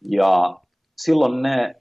Ja silloin ne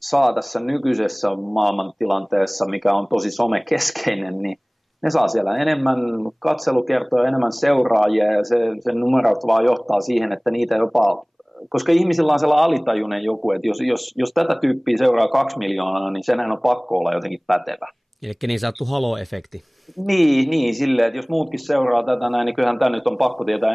saa tässä nykyisessä maailmantilanteessa, mikä on tosi somekeskeinen, niin ne saa siellä enemmän katselukertoja, enemmän seuraajia ja se, se numerot vaan johtaa siihen, että niitä jopa, koska ihmisillä on sellainen alitajuinen joku, että jos, jos, jos tätä tyyppiä seuraa kaksi miljoonaa, niin senhän on pakko olla jotenkin pätevä. Eli niin sanottu halo-efekti. Niin, niin silleen, että jos muutkin seuraa tätä näin, niin kyllähän tämä nyt on pakko tietää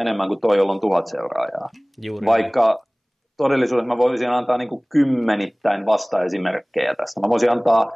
enemmän kuin toi, jolla on tuhat seuraajaa. Juuri Vaikka niin. todellisuudessa mä voisin antaa niin kuin kymmenittäin vastaesimerkkejä tästä. Mä voisin antaa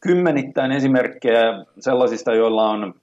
kymmenittäin esimerkkejä sellaisista, joilla on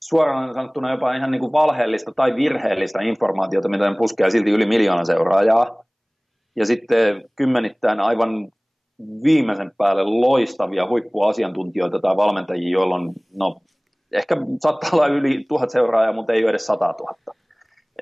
suoraan sanottuna jopa ihan niin kuin valheellista tai virheellistä informaatiota, mitä ne puskee silti yli miljoona seuraajaa. Ja sitten kymmenittäin aivan viimeisen päälle loistavia huippuasiantuntijoita tai valmentajia, joilla on, no, ehkä saattaa olla yli tuhat seuraajaa, mutta ei ole edes sata tuhatta.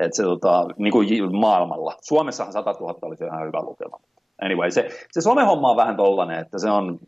Et se, tota, niin kuin maailmalla. Suomessahan sata tuhatta olisi ihan hyvä lukema. Anyway, se, se somehomma on vähän tollainen, että se on,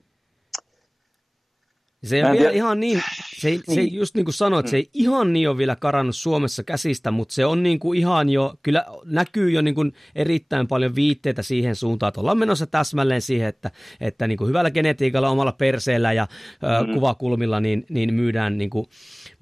se ei ole vielä ihan niin, se ei, se ei, niin. just niin kuin sanoit, se ei ihan niin ole vielä karannut Suomessa käsistä, mutta se on niin kuin ihan jo, kyllä näkyy jo niin kuin erittäin paljon viitteitä siihen suuntaan, että ollaan menossa täsmälleen siihen, että, että niin kuin hyvällä genetiikalla, omalla perseellä ja mm-hmm. kuvakulmilla niin, niin myydään niin kuin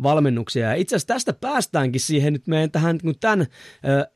valmennuksia. Ja itse asiassa tästä päästäänkin siihen nyt meidän tähän niin tämän ö,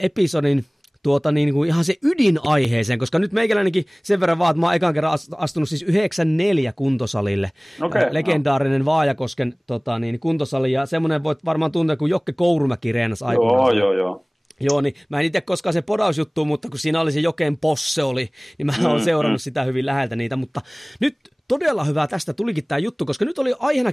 episodin tuota niin, kuin ihan se ydinaiheeseen, koska nyt meikäläinenkin sen verran vaan, että mä oon ekan kerran astunut siis 94 kuntosalille. Okay, äh, legendaarinen no. Vaajakosken tota, niin, kuntosali, ja semmoinen voit varmaan tuntea, kun Jokke Kourumäki reenasi aikoinaan. Joo, joo, joo. Joo, niin mä en itse koskaan se podausjuttu, mutta kun siinä oli se Joken posse oli, niin mä oon mm, seurannut mm. sitä hyvin läheltä niitä, mutta nyt todella hyvä tästä tulikin tämä juttu, koska nyt oli aiheena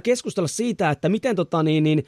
keskustella siitä, että miten tota, niin, niin,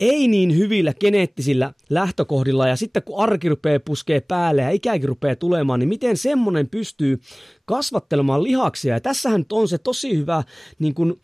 ei niin hyvillä geneettisillä lähtökohdilla ja sitten kun arki rupeaa puskee päälle ja ikäkin rupeaa tulemaan, niin miten semmoinen pystyy kasvattelemaan lihaksia. Ja tässähän nyt on se tosi hyvä niin kuin,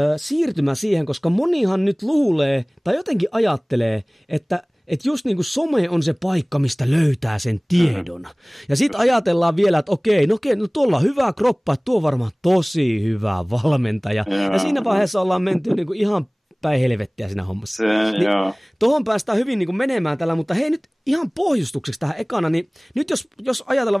siirtymä siihen, koska monihan nyt luulee tai jotenkin ajattelee, että että just niin kuin some on se paikka, mistä löytää sen tiedon. Mm-hmm. Ja sitten ajatellaan vielä, että okei, no, okei, no tuolla on hyvä kroppa, että tuo on varmaan tosi hyvä valmentaja. Ja siinä vaiheessa ollaan menty niin kuin ihan päin helvettiä siinä hommassa. Se, niin, Tuohon päästään hyvin niin kuin menemään tällä, mutta hei nyt ihan pohjustukseksi tähän ekana, niin nyt jos, jos ajatellaan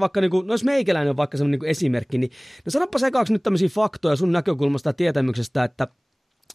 vaikka, niin kuin, no jos meikäläinen on vaikka semmoinen niin esimerkki, niin no sanoppa sekaaksi nyt tämmöisiä faktoja sun näkökulmasta ja tietämyksestä, että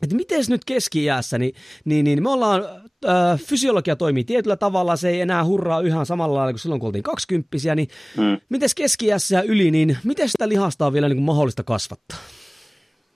että miten nyt keski-iässä, niin, niin, niin me ollaan, äh, fysiologia toimii tietyllä tavalla, se ei enää hurraa yhä samalla lailla kuin silloin, kun oltiin kaksikymppisiä, niin mm. miten keski ja yli, niin miten sitä lihasta on vielä niin kuin mahdollista kasvattaa?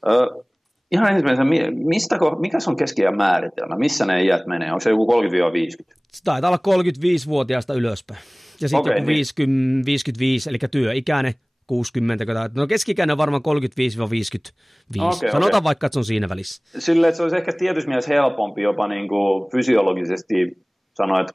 Ö, ihan ensimmäisenä, mistä, mikä on keski määritelmä? Missä ne iät menee? Onko se joku 30-50? Se taitaa olla 35-vuotiaasta ylöspäin. Ja sitten okay, joku niin. 50, 55, eli työikäinen 60, no keskikäinen on varmaan 35-55. Okay, Sanotaan okay. vaikka, että se on siinä välissä. Sille, että se olisi ehkä tietysti mielessä helpompi jopa niin kuin fysiologisesti sanoa, että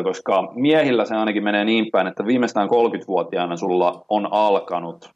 30-50, koska miehillä se ainakin menee niin päin, että viimeistään 30-vuotiaana sulla on alkanut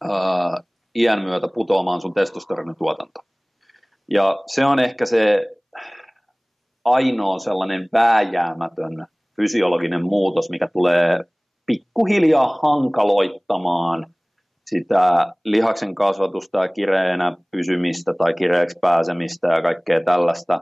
ää, iän myötä putoamaan sun testosteronituotanto. Ja se on ehkä se ainoa sellainen vääjäämätön fysiologinen muutos, mikä tulee pikkuhiljaa hankaloittamaan sitä lihaksen kasvatusta ja kireenä pysymistä tai kireeksi pääsemistä ja kaikkea tällaista.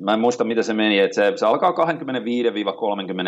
Mä en muista, miten se meni, että se, se alkaa 25-30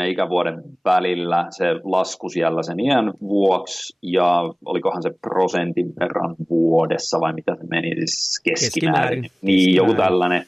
ikävuoden välillä se lasku siellä sen iän vuoksi, ja olikohan se prosentin verran vuodessa vai mitä se meni, siis keskimäärin. keskimäärin. Niin, joku tällainen.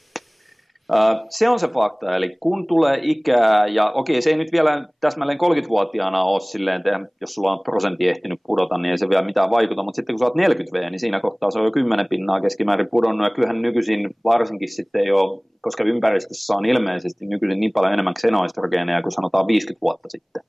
Se on se fakta, eli kun tulee ikää, ja okei, se ei nyt vielä täsmälleen 30-vuotiaana ole silleen, että jos sulla on prosentti ehtinyt pudota, niin ei se vielä mitään vaikuta, mutta sitten kun sä oot 40 V, niin siinä kohtaa se on jo 10 pinnaa keskimäärin pudonnut, ja kyllähän nykyisin varsinkin sitten ole, koska ympäristössä on ilmeisesti nykyisin niin paljon enemmän xenoestrogeeneja kuin sanotaan 50 vuotta sitten,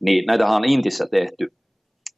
niin näitähän on Intissä tehty,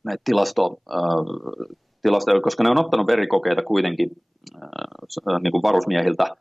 näitä tilasto, äh, tilasto, koska ne on ottanut verikokeita kuitenkin äh, niin kuin varusmiehiltä,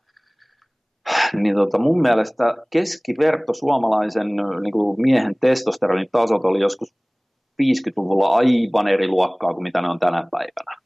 niin tota, mun mielestä keskiverto suomalaisen niin kuin miehen testosteronin tasot oli joskus 50-luvulla aivan eri luokkaa kuin mitä ne on tänä päivänä.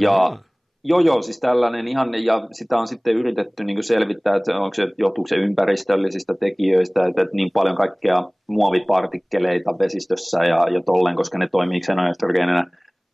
Ja Joo, joo, siis tällainen ihan, ja sitä on sitten yritetty niin selvittää, että onko se, johtuuko se ympäristöllisistä tekijöistä, että, että niin paljon kaikkea muovipartikkeleita vesistössä ja, ja tolleen, koska ne toimii xenoestrogeenina.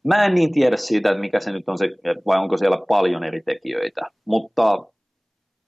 Mä en niin tiedä siitä, että mikä se nyt on se, vai onko siellä paljon eri tekijöitä, mutta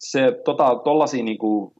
se tota, tollaisia niin kuin,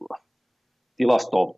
tilasto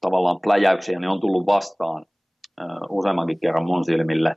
tavallaan pläjäyksiä, ne on tullut vastaan uh, useammankin kerran mun silmille.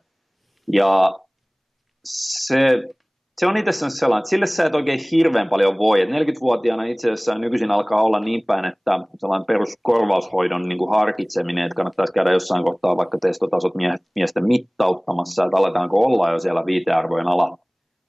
Ja se, se on itse sellainen, että sille sä et oikein hirveän paljon voi. Et 40-vuotiaana itse asiassa nykyisin alkaa olla niin päin, että sellainen peruskorvaushoidon niin kuin harkitseminen, että kannattaisi käydä jossain kohtaa vaikka testotasot miesten mittauttamassa, että aletaanko olla jo siellä viitearvojen ala,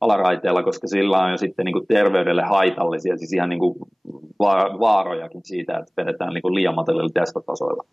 alaraiteella, koska sillä on jo sitten niin kuin terveydelle haitallisia, siis ihan niin kuin vaarojakin siitä, että vedetään niin kuin liian matalilla testotasoilla.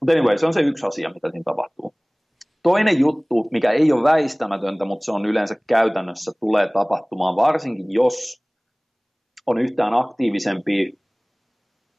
Mutta anyway, se on se yksi asia, mitä siinä tapahtuu. Toinen juttu, mikä ei ole väistämätöntä, mutta se on yleensä käytännössä tulee tapahtumaan, varsinkin jos on yhtään aktiivisempi,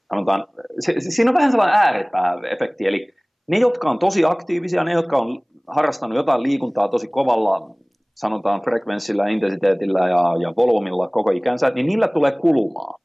sanotaan, se, se, siinä on vähän sellainen ääripää-efekti, eli ne, jotka on tosi aktiivisia, ne, jotka on harrastanut jotain liikuntaa tosi kovalla, sanotaan frekvenssillä, intensiteetillä ja, ja volyymilla koko ikänsä, niin niillä tulee kulumaan.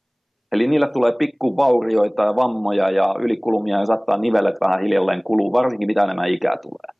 Eli niillä tulee pikkuvaurioita ja vammoja ja ylikulumia ja saattaa nivelet vähän hiljalleen kuluu, varsinkin mitä enemmän ikää tulee.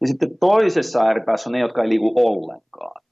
Ja sitten toisessa ääripäässä on ne, jotka ei liiku ollenkaan.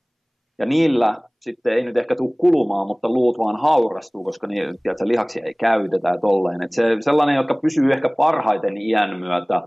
Ja niillä sitten ei nyt ehkä tule kulumaan, mutta luut vaan haurastuu, koska niin, tiedätkö, lihaksia ei käytetä ja tolleen. Et se, sellainen, joka pysyy ehkä parhaiten iän myötä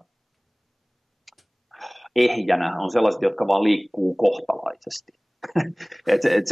ehjänä, on sellaiset, jotka vaan liikkuu kohtalaisesti. et, et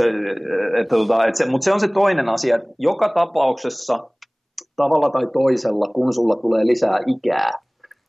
et, tota, et mutta se on se toinen asia, että joka tapauksessa tavalla tai toisella, kun sulla tulee lisää ikää,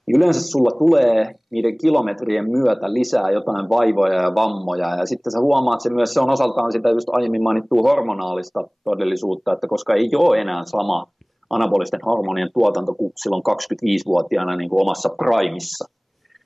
niin yleensä sulla tulee niiden kilometrien myötä lisää jotain vaivoja ja vammoja, ja sitten sä huomaat se myös, se on osaltaan sitä just aiemmin mainittua hormonaalista todellisuutta, että koska ei ole enää sama anabolisten hormonien tuotanto kuin silloin 25-vuotiaana niin kuin omassa primissa,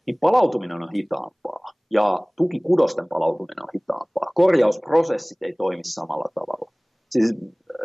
niin palautuminen on hitaampaa, ja tukikudosten palautuminen on hitaampaa. Korjausprosessit ei toimi samalla tavalla siis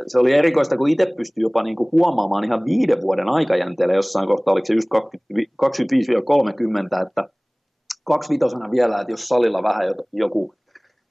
se oli erikoista, kun itse pystyi jopa niin kuin huomaamaan ihan viiden vuoden aikajänteellä jossain kohtaa, oliko se just 25-30, että kaksivitosena vielä, että jos salilla vähän joku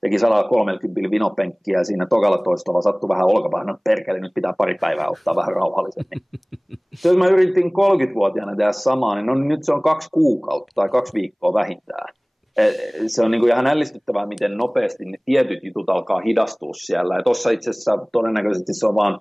teki 130 vinopenkkiä ja siinä tokalla toistolla sattui vähän olkapäähän, no perkele, nyt pitää pari päivää ottaa vähän rauhallisemmin. jos mä yritin 30-vuotiaana tehdä samaa, niin no, nyt se on kaksi kuukautta tai kaksi viikkoa vähintään. Eh, se on niin kuin ihan ällistyttävää, miten nopeasti ne tietyt jutut alkaa hidastua siellä. Ja tuossa itse asiassa todennäköisesti se on vaan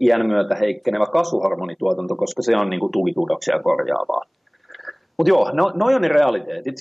iän myötä heikkenevä kasvuhormonituotanto, koska se on niin kuin tukitudoksia korjaavaa. Mutta joo, no, noi on ne realiteetit.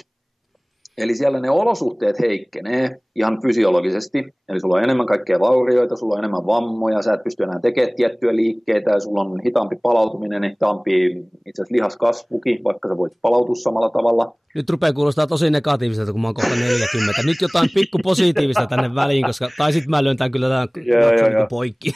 Eli siellä ne olosuhteet heikkenee ihan fysiologisesti, eli sulla on enemmän kaikkea vaurioita, sulla on enemmän vammoja, sä et pysty enää tekemään tiettyjä liikkeitä, ja sulla on hitaampi palautuminen, hitaampi itse asiassa lihaskasvukin, vaikka sä voit palautua samalla tavalla. Nyt rupeaa kuulostaa tosi negatiiviselta, kun mä oon kohta 40. Nyt jotain pikku positiivista tänne väliin, koska, tai sitten mä lyön kyllä tämän joo, joo, joo. poikki.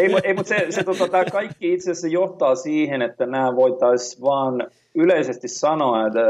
ei, ei mutta se, se tota, tämä kaikki itse asiassa johtaa siihen, että nämä voitaisiin vaan yleisesti sanoa, että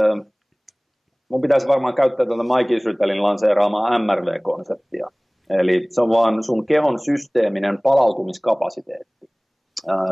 mun pitäisi varmaan käyttää tätä Mike Israelin lanseeraamaa MRV-konseptia. Eli se on vaan sun kehon systeeminen palautumiskapasiteetti.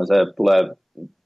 Se tulee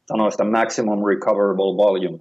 sanoista maximum recoverable volume.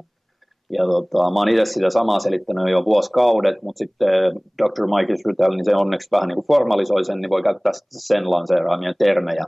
Ja tota, mä oon itse sitä samaa selittänyt jo vuosikaudet, mutta sitten Dr. Mike Israel, niin se onneksi vähän niin kuin formalisoi sen, niin voi käyttää sen lanseeraamia termejä.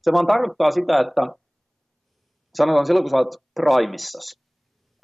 Se vaan tarkoittaa sitä, että sanotaan silloin, kun sä oot primissas,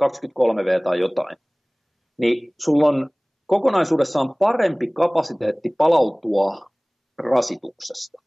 23V tai jotain, niin sulla on kokonaisuudessaan parempi kapasiteetti palautua rasituksesta.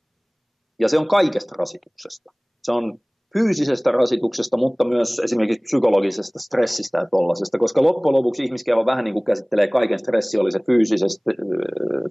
Ja se on kaikesta rasituksesta. Se on fyysisestä rasituksesta, mutta myös esimerkiksi psykologisesta stressistä ja tollasesta, koska loppujen lopuksi ihmiskeho vähän niin kuin käsittelee kaiken stressi, oli se fyysisestä,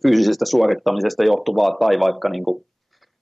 fyysisestä suorittamisesta johtuvaa tai vaikka niin kuin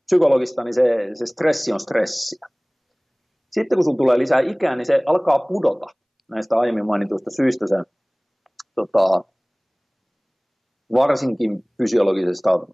psykologista, niin se, se stressi on stressiä. Sitten kun sun tulee lisää ikää, niin se alkaa pudota näistä aiemmin mainituista syistä se tota, varsinkin fysiologisesta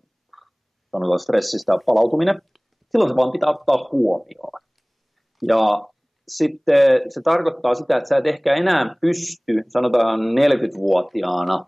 sanotaan stressistä palautuminen, silloin se vaan pitää ottaa huomioon. Ja sitten se tarkoittaa sitä, että sä et ehkä enää pysty, sanotaan 40-vuotiaana,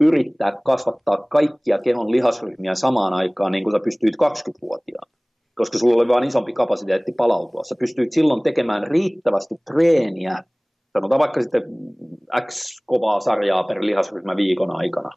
yrittää kasvattaa kaikkia kehon lihasryhmiä samaan aikaan niin kuin sä pystyit 20-vuotiaana. Koska sulla oli vain isompi kapasiteetti palautua. Sä pystyit silloin tekemään riittävästi treeniä sanotaan vaikka sitten X kovaa sarjaa per lihasryhmä viikon aikana.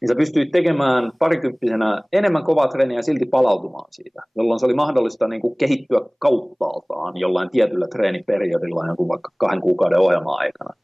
niin sä pystyit tekemään parikymppisenä enemmän kovaa treeniä ja silti palautumaan siitä, jolloin se oli mahdollista niin kuin kehittyä kauttaaltaan jollain tietyllä treeniperiodilla jonkun vaikka kahden kuukauden ohjelman aikana.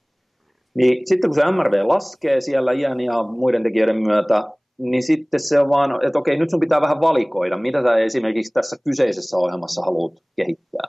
Niin sitten kun se MRV laskee siellä iän ja muiden tekijöiden myötä, niin sitten se on vaan, että okei, nyt sun pitää vähän valikoida, mitä sä esimerkiksi tässä kyseisessä ohjelmassa haluat kehittää.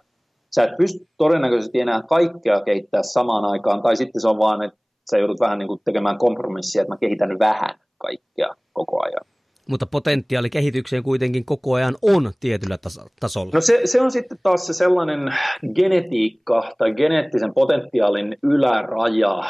Sä et pysty todennäköisesti enää kaikkea kehittää samaan aikaan, tai sitten se on vaan, että sä joudut vähän niin kuin tekemään kompromissia, että mä kehitän vähän kaikkea koko ajan. Mutta potentiaali kehitykseen kuitenkin koko ajan on tietyllä tasolla. No se, se on sitten taas se sellainen genetiikka tai geneettisen potentiaalin yläraja,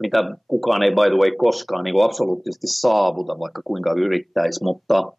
mitä kukaan ei by the way koskaan niin kuin absoluuttisesti saavuta, vaikka kuinka yrittäisi, mutta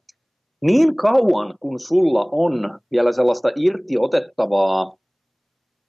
niin kauan kun sulla on vielä sellaista irtiotettavaa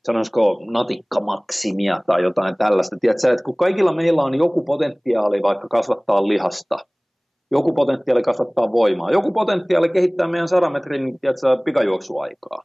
sanoisiko natikkamaksimia tai jotain tällaista. Tiedätkö, että kun kaikilla meillä on joku potentiaali vaikka kasvattaa lihasta, joku potentiaali kasvattaa voimaa, joku potentiaali kehittää meidän 100 metrin tiedätkö, pikajuoksuaikaa.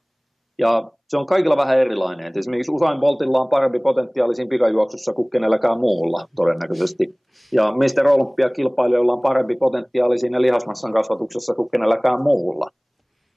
Ja se on kaikilla vähän erilainen. Esimerkiksi Usain Boltilla on parempi potentiaali siinä pikajuoksussa kuin kenelläkään muulla todennäköisesti. Ja Mr. Olympia-kilpailijoilla on parempi potentiaali siinä lihasmassan kasvatuksessa kuin kenelläkään muulla.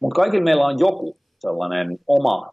Mutta kaikilla meillä on joku sellainen oma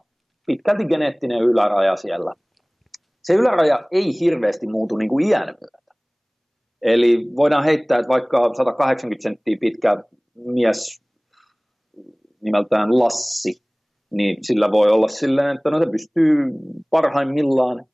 pitkälti geneettinen yläraja siellä. Se yläraja ei hirveästi muutu niin kuin iän myötä. Eli voidaan heittää, että vaikka 180 senttiä pitkä mies nimeltään Lassi, niin sillä voi olla silleen, että no se pystyy parhaimmillaan,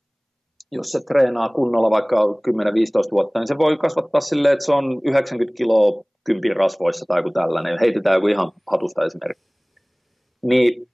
jos se treenaa kunnolla vaikka 10-15 vuotta, niin se voi kasvattaa silleen, että se on 90 kiloa kympin rasvoissa tai joku tällainen, heitetään joku ihan hatusta esimerkki. Niin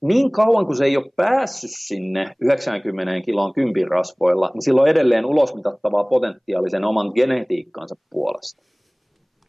niin kauan kuin se ei ole päässyt sinne 90 kilon kympin rasvoilla, niin sillä on edelleen ulosmitattavaa potentiaalisen oman genetiikkansa puolesta.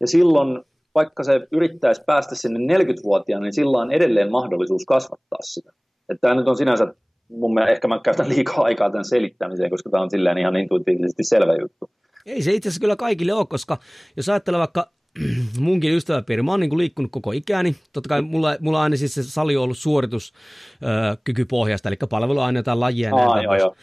Ja silloin, vaikka se yrittäisi päästä sinne 40-vuotiaana, niin sillä on edelleen mahdollisuus kasvattaa sitä. Että tämä nyt on sinänsä, mun mielestä ehkä mä käytän liikaa aikaa tämän selittämiseen, koska tämä on silleen ihan intuitiivisesti selvä juttu. Ei se itse asiassa kyllä kaikille ole, koska jos ajattelee vaikka munkin ystäväpiiri. Mä oon niin kuin liikkunut koko ikäni. Totta kai mulla, mulla aina siis se sali on ollut suorituskykypohjasta, eli palveluaine tai lajia. Aa, joo, joo.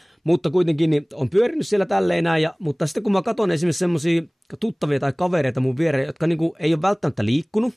Mutta kuitenkin niin on pyörinyt siellä tälleen näin. Ja, mutta sitten kun mä katson esimerkiksi semmoisia tuttavia tai kavereita mun viereen, jotka niin kuin ei ole välttämättä liikkunut,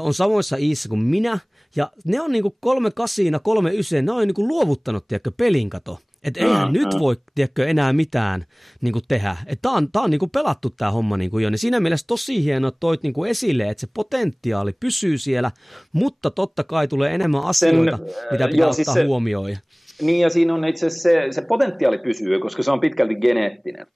on samoissa iissä kuin minä, ja ne on niinku kolme kasiina, kolme yseen, ne on niinku luovuttanut, tiedätkö, pelin kato. Että eihän mm, nyt mm. voi, tiedätkö, enää mitään niin kuin tehdä. Että tämä on, tää on niin kuin pelattu tämä homma niin kuin jo. Niin siinä mielessä tosi hieno toit niin kuin esille, että se potentiaali pysyy siellä, mutta totta kai tulee enemmän asioita, Sen, mitä pitää joo, siis ottaa siis se, huomioon. Niin ja siinä on itse se, se potentiaali pysyy, koska se on pitkälti geneettinen.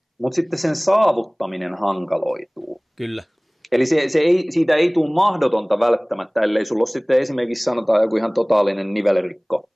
Mutta sitten sen saavuttaminen hankaloituu. Kyllä. Eli se, se ei, siitä ei tule mahdotonta välttämättä, ellei sulla ole sitten esimerkiksi sanotaan joku ihan totaalinen nivelrikko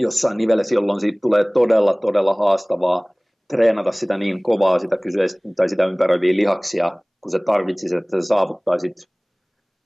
jossain nivelessä, jolloin siitä tulee todella, todella haastavaa treenata sitä niin kovaa, sitä kyseistä tai sitä ympäröiviä lihaksia, kun se tarvitsisi, että sä saavuttaisit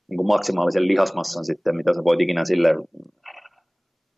niin kuin maksimaalisen lihasmassan sitten, mitä sä voit ikinä sille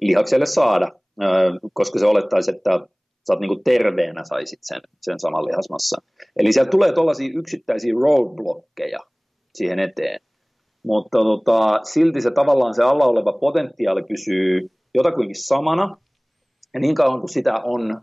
lihakselle saada, koska se olettaisi, että sä oot niin terveenä saisit sen, sen saman lihasmassan. Eli sieltä tulee tuollaisia yksittäisiä roadblockeja siihen eteen. Mutta tota, silti se tavallaan se alla oleva potentiaali pysyy jotakuinkin samana. Ja niin kauan kuin sitä on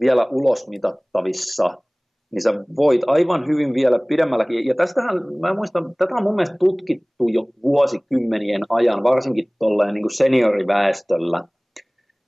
vielä ulosmitattavissa, niin sä voit aivan hyvin vielä pidemmälläkin. Ja tästähän, mä muistan, tätä on mun mielestä tutkittu jo vuosikymmenien ajan, varsinkin tolleen niin kuin senioriväestöllä,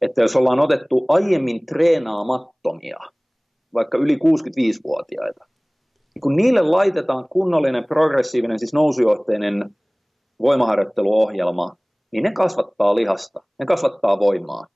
että jos ollaan otettu aiemmin treenaamattomia, vaikka yli 65-vuotiaita, niin kun niille laitetaan kunnollinen progressiivinen, siis nousujohteinen voimaharjoitteluohjelma, niin ne kasvattaa lihasta, ne kasvattaa voimaa,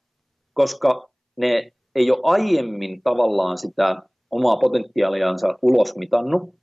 koska ne ei ole aiemmin tavallaan sitä omaa potentiaaliansa ulosmitannut.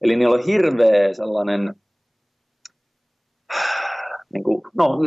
Eli niillä on hirveä sellainen, niin kuin, no,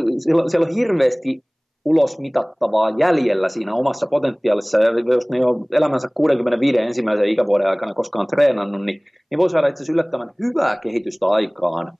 siellä, on hirveästi ulosmitattavaa jäljellä siinä omassa potentiaalissa, ja jos ne on elämänsä 65 ensimmäisen ikävuoden aikana koskaan treenannut, niin, niin voi saada itse asiassa yllättävän hyvää kehitystä aikaan,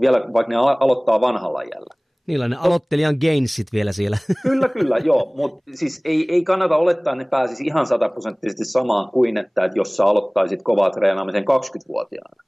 vielä vaikka ne aloittaa vanhalla jällä. Niillä on ne aloittelijan gainsit vielä siellä. Kyllä, kyllä, joo. Mutta siis ei, ei kannata olettaa, että ne pääsisi ihan sataprosenttisesti samaan kuin, että, että jos sä aloittaisit kovaa treenaamisen 20-vuotiaana.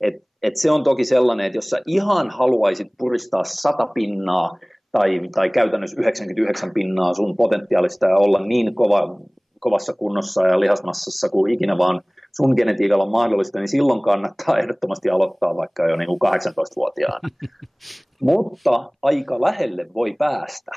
Et, et se on toki sellainen, että jos sä ihan haluaisit puristaa sata pinnaa tai, tai käytännössä 99 pinnaa sun potentiaalista ja olla niin kova, kovassa kunnossa ja lihasmassassa kuin ikinä vaan sun genetiikalla on mahdollista, niin silloin kannattaa ehdottomasti aloittaa vaikka jo niin kuin 18-vuotiaana. Mutta aika lähelle voi päästä.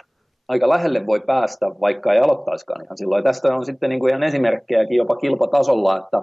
Aika lähelle voi päästä, vaikka ei aloittaisikaan ihan silloin. Ja tästä on sitten niin kuin ihan esimerkkejäkin jopa kilpatasolla, että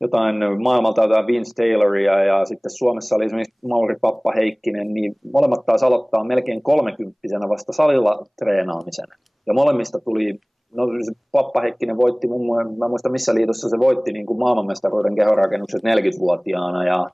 jotain maailmalta jotain Vince Tayloria ja sitten Suomessa oli esimerkiksi Mauri Pappa Heikkinen, niin molemmat taas aloittaa melkein kolmekymppisenä vasta salilla treenaamisen. Ja molemmista tuli, no se Pappa Heikkinen voitti, mun, mä muista missä liitossa se voitti niin kuin maailmanmestaruuden kehorakennukset 40-vuotiaana ja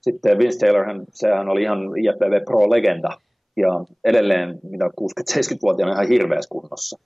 sitten Vince Taylor, sehän oli ihan IFBB Pro-legenda ja edelleen mitä 60-70-vuotiaana ihan hirveässä kunnossa.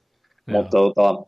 Ja. Mutta tota,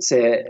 se,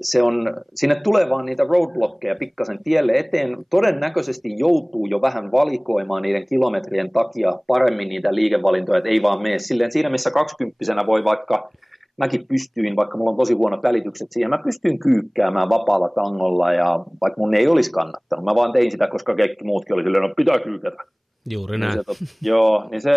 se on, sinne tulee vaan niitä roadblockeja pikkasen tielle eteen. Todennäköisesti joutuu jo vähän valikoimaan niiden kilometrien takia paremmin niitä liikevalintoja, että ei vaan mene silleen. Siinä missä 20 voi vaikka, mäkin pystyin, vaikka mulla on tosi huonot välitykset siihen, mä pystyin kyykkäämään vapaalla tangolla ja vaikka mun ei olisi kannattanut. Mä vaan tein sitä, koska kaikki muutkin oli silleen, no pitää kyykätä. Juuri näin. Niin se, joo, niin se,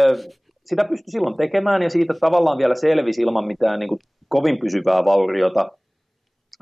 sitä pystyi silloin tekemään ja siitä tavallaan vielä selvisi ilman mitään niin kuin, kovin pysyvää vauriota –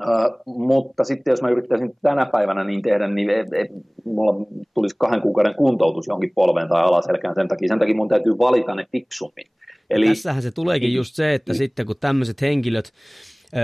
Uh, mutta sitten jos mä yrittäisin tänä päivänä niin tehdä, niin ei, ei, mulla tulisi kahden kuukauden kuntoutus johonkin polveen tai alaselkään sen takia. Sen takia mun täytyy valita ne fiksummin. Eli, Tässähän se tuleekin niin. just se, että niin. sitten kun tämmöiset henkilöt,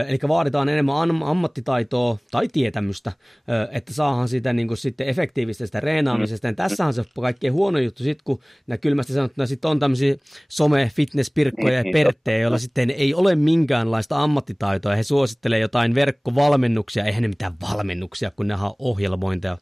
Eli vaaditaan enemmän ammattitaitoa tai tietämystä, että saahan sitä niin kuin sitten efektiivistä sitä reenaamisesta. Ja tässä on se kaikkein huono juttu, sit, kun nämä kylmästi sanottuna sit on tämmöisiä some fitness ja niin, niin, perttejä, joilla sitten ei ole minkäänlaista ammattitaitoa. He suosittelee jotain verkkovalmennuksia, eihän ne mitään valmennuksia, kun ne on ohjelmointeja.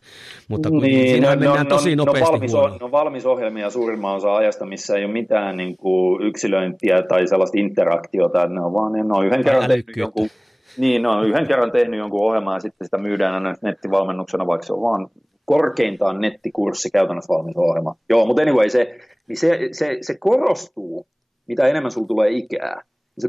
Mutta kun niin, siinähän no, mennään no, tosi no, nopeasti no, valmis, huono. No valmisohjelmia suurimman osa ajasta, missä ei ole mitään niin kuin yksilöintiä tai sellaista interaktiota, että ne on vaan ne on yhden kerran tehnyt jonkun joku, niin, no, yhden kerran tehnyt jonkun ohjelman ja sitten sitä myydään aina nettivalmennuksena, vaikka se on vaan korkeintaan nettikurssi, käytännössä valmis ohjelma. Joo, mutta anyway, se, niin se, se, se korostuu, mitä enemmän sulla tulee ikää. Se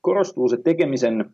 korostuu se tekemisen,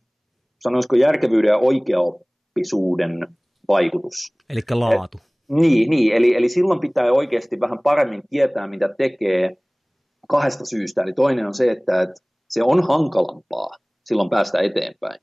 sanoisiko järkevyyden ja oikeaoppisuuden vaikutus. Eli laatu. Et, niin, niin eli, eli silloin pitää oikeasti vähän paremmin tietää, mitä tekee kahdesta syystä. Eli toinen on se, että, että se on hankalampaa silloin päästä eteenpäin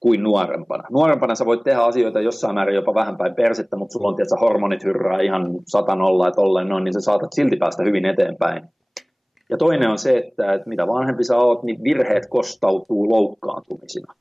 kuin nuorempana. Nuorempana sä voit tehdä asioita jossain määrin jopa vähän päin persettä, mutta sulla on tietysti hormonit hyrrää ihan satan olla, että ollen noin, niin sä saatat silti päästä hyvin eteenpäin. Ja toinen on se, että, että mitä vanhempi sä oot, niin virheet kostautuu loukkaantumisina.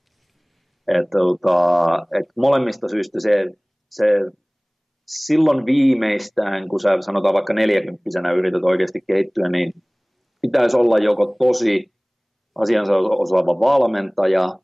Että, tota, että molemmista syistä se, se silloin viimeistään, kun sä sanotaan vaikka neljäkymppisenä yrität oikeasti kehittyä, niin pitäisi olla joko tosi asiansa osaava valmentaja,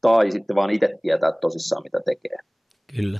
tai sitten vaan itse tietää tosissaan, mitä tekee. Kyllä.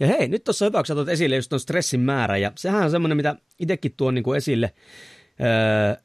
Ja hei, nyt tuossa hyvä, kun esille just tuon stressin määrä, ja sehän on semmoinen, mitä itsekin tuon niin kuin esille,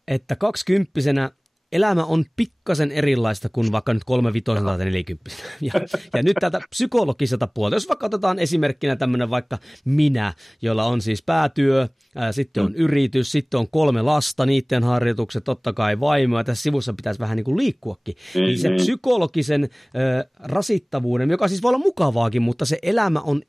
että kaksikymppisenä elämä on pikkasen erilaista kuin vaikka nyt kolme vitosen tai nelikymppistä. Ja, ja nyt täältä psykologiselta puolta, jos vaikka otetaan esimerkkinä tämmöinen vaikka minä, jolla on siis päätyö, ää, sitten on mm. yritys, sitten on kolme lasta, niiden harjoitukset, totta kai vaimoa, tässä sivussa pitäisi vähän niin kuin liikkuakin. Mm-hmm. Niin se psykologisen ää, rasittavuuden, joka siis voi olla mukavaakin, mutta se elämä on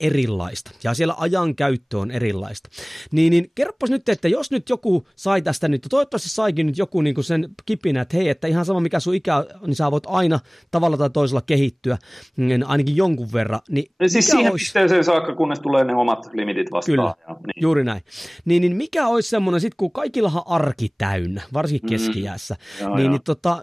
erilaista ja siellä ajankäyttö on erilaista. Niin, niin kerropas nyt, että jos nyt joku sai tästä nyt, toivottavasti saikin nyt joku niin kuin sen kipinä, että hei, että ihan sama mikä sun ikä niin sä voit aina tavalla tai toisella kehittyä, niin ainakin jonkun verran. Niin ja siis siihen olisi... pisteeseen saakka, kunnes tulee ne omat limitit vastaan. Kyllä, ja, niin. juuri näin. Niin, niin mikä olisi semmoinen, sit kun kaikillahan arki täynnä, varsinkin keskiässä, mm, joo, niin, joo. niin tota,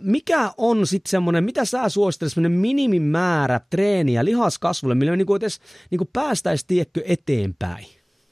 mikä on sitten semmoinen, mitä sä suosittelisit semmoinen minimimäärä treeniä lihaskasvulle, millä me niinku edes niinku päästäisiin tiekkö eteenpäin?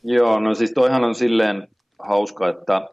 Joo, no siis toihan on silleen hauska, että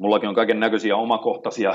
mullakin on kaiken näköisiä omakohtaisia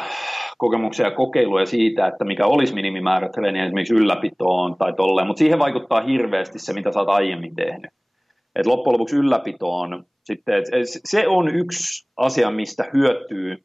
kokemuksia ja kokeiluja siitä, että mikä olisi minimimäärä treeniä esimerkiksi ylläpitoon tai tolleen, mutta siihen vaikuttaa hirveästi se, mitä sä oot aiemmin tehnyt. Et loppujen lopuksi ylläpitoon, sitten, et se on yksi asia, mistä hyötyy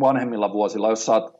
vanhemmilla vuosilla, jos sä oot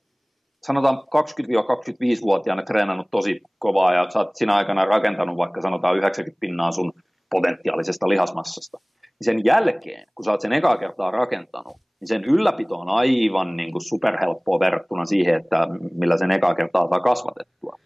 sanotaan 20-25-vuotiaana treenannut tosi kovaa ja sä oot siinä aikana rakentanut vaikka sanotaan 90 pinnaa sun potentiaalisesta lihasmassasta. Niin sen jälkeen, kun sä oot sen ekaa kertaa rakentanut, niin sen ylläpito on aivan niin kuin superhelppoa verrattuna siihen, että millä sen ekaa kertaa saa kasvatettua.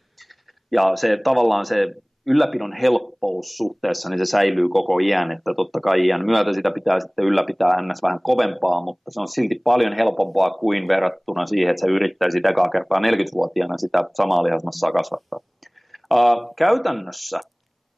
Ja se tavallaan se ylläpidon helppous suhteessa, niin se säilyy koko iän, että totta kai iän myötä sitä pitää sitten ylläpitää ns. vähän kovempaa, mutta se on silti paljon helpompaa kuin verrattuna siihen, että sä yrittäisit ekaa kertaa 40-vuotiaana sitä samaa lihasmassaa kasvattaa. Uh, käytännössä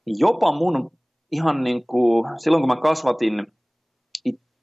jopa mun ihan niin kuin, silloin kun mä kasvatin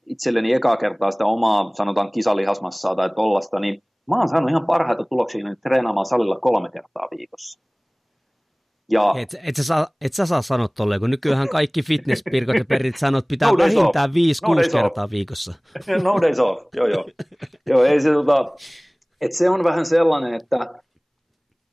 itselleni ekaa kertaa sitä omaa, sanotaan kisalihasmassaa tai tollasta, niin mä oon saanut ihan parhaita tuloksia niin treenaamaan salilla kolme kertaa viikossa. Ja... Et, et, sä saa, et sä saa sanoa tolleen, kun nykyään kaikki fitnesspirkot ja perit sanoo, että pitää no vähintään 5-6 no kertaa viikossa. no days off, joo joo. joo ei se, tota, et se on vähän sellainen, että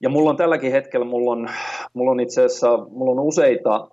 ja mulla on tälläkin hetkellä, mulla on, mulla on itse asiassa mulla on useita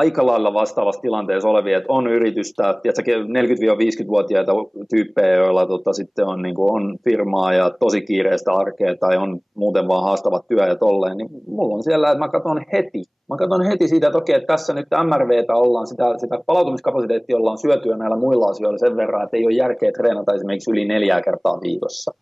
aika lailla vastaavassa tilanteessa olevia, että on yritystä, tiedätkö, 40-50-vuotiaita tyyppejä, joilla tota, sitten on, niin kuin, on firmaa ja tosi kiireistä arkea tai on muuten vaan haastavat työ ja tolleen, niin mulla on siellä, että mä katson heti, mä katson heti siitä, että okei, että tässä nyt MRVtä ollaan, sitä, sitä palautumiskapasiteettia ollaan syötyä näillä muilla asioilla sen verran, että ei ole järkeä treenata esimerkiksi yli neljää kertaa viikossa.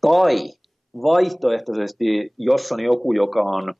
Tai vaihtoehtoisesti, jos on joku, joka on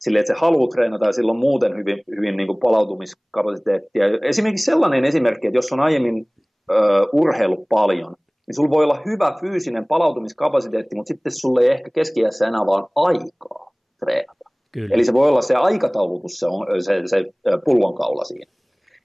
sille, että se haluaa treenata ja sillä on muuten hyvin, hyvin niin kuin palautumiskapasiteettia. Esimerkiksi sellainen esimerkki, että jos on aiemmin ö, urheilu paljon, niin sulla voi olla hyvä fyysinen palautumiskapasiteetti, mutta sitten sulle ei ehkä keskiässä enää vaan aikaa treenata. Kyllä. Eli se voi olla se aikataulutus, se, on, se, se pullonkaula siinä.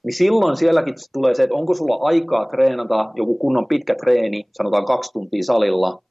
Niin silloin sielläkin tulee se, että onko sulla aikaa treenata joku kunnon pitkä treeni, sanotaan kaksi tuntia salilla,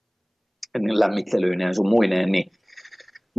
niin lämmittelyineen sun muineen, niin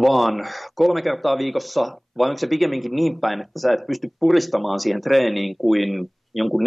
vaan kolme kertaa viikossa, vai onko se pikemminkin niin päin, että sä et pysty puristamaan siihen treeniin kuin jonkun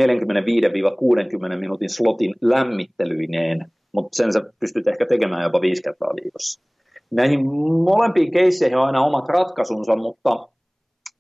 45-60 minuutin slotin lämmittelyineen, mutta sen sä pystyt ehkä tekemään jopa viisi kertaa viikossa. Näihin molempiin keisseihin on aina omat ratkaisunsa, mutta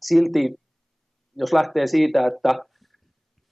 silti jos lähtee siitä, että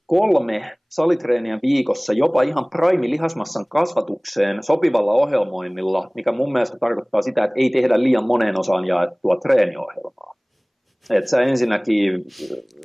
kolme salitreeniä viikossa, jopa ihan prime lihasmassan kasvatukseen sopivalla ohjelmoinnilla, mikä mun mielestä tarkoittaa sitä, että ei tehdä liian moneen osaan jaettua treeniohjelmaa. Et sä ensinnäkin,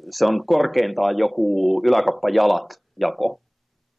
se on korkeintaan joku yläkappa jalat jako.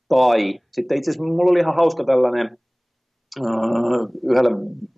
Tai sitten itse asiassa mulla oli ihan hauska tällainen, uh, yhdelle,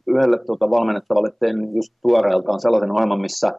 yhdelle tuota valmennettavalle tein just tuoreeltaan sellaisen ohjelman, missä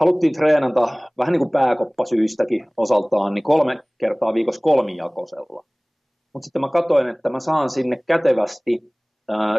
haluttiin treenata vähän niin kuin pääkoppasyistäkin osaltaan, niin kolme kertaa viikossa kolmijakosella. Mutta sitten mä katsoin, että mä saan sinne kätevästi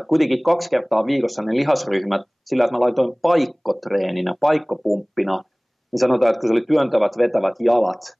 kuitenkin kaksi kertaa viikossa ne lihasryhmät sillä, että mä laitoin paikkotreeninä, paikkopumppina, niin sanotaan, että kun se oli työntävät, vetävät jalat,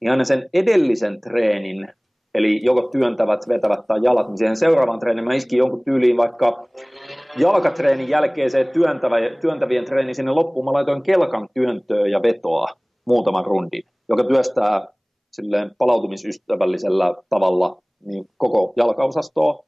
niin aina sen edellisen treenin eli joko työntävät, vetävät tai jalat, niin siihen seuraavaan treeniin mä iskin jonkun tyyliin vaikka jalkatreenin jälkeen se työntävä, työntävien treeni sinne loppuun, mä laitoin kelkan työntöä ja vetoa muutaman rundin, joka työstää silleen palautumisystävällisellä tavalla niin koko jalkaosastoa.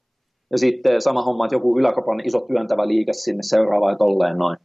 Ja sitten sama homma, että joku yläkapan iso työntävä liike sinne seuraavaan ja tolleen noin.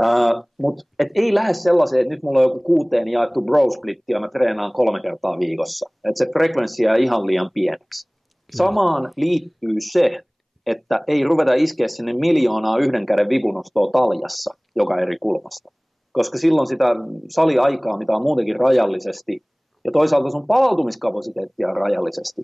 Uh, Mutta ei lähde sellaiseen, että nyt mulla on joku kuuteen jaettu bro splitti ja mä treenaan kolme kertaa viikossa. Että se frekvenssi jää ihan liian pieneksi. Samaan liittyy se, että ei ruveta iskeä sinne miljoonaa yhden käden vipunostoa taljassa joka eri kulmasta. Koska silloin sitä saliaikaa, mitä on muutenkin rajallisesti, ja toisaalta sun palautumiskapasiteettia rajallisesti,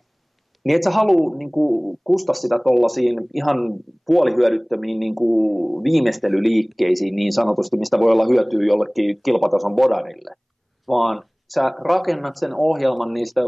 niin et sä halua niin kuin, kusta sitä tuollaisiin ihan puolihyödyttömiin niin kuin, viimeistelyliikkeisiin niin sanotusti, mistä voi olla hyötyä jollekin kilpatason bodarille, vaan sä rakennat sen ohjelman niistä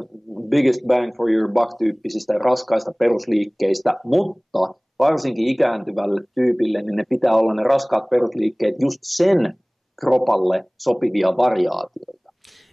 biggest bang for your buck tyyppisistä raskaista perusliikkeistä, mutta varsinkin ikääntyvälle tyypille, niin ne pitää olla ne raskaat perusliikkeet just sen kropalle sopivia variaatioita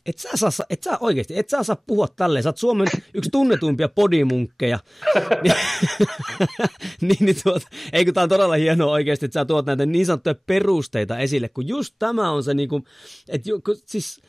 et sä, saa, et sä oikeasti, et sä saa puhua tälleen. Sä oot Suomen yksi tunnetuimpia podimunkkeja. niin, niin tuot, eikö tää on todella hienoa oikeasti, että sä tuot näitä niin sanottuja perusteita esille, kun just tämä on se niin kuin, että siis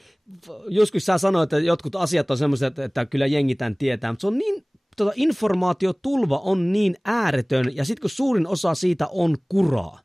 joskus sä sanoit, että jotkut asiat on semmoiset, että, että kyllä jengi tämän tietää, mutta se on niin tota, informaatiotulva on niin ääretön, ja sitten kun suurin osa siitä on kuraa,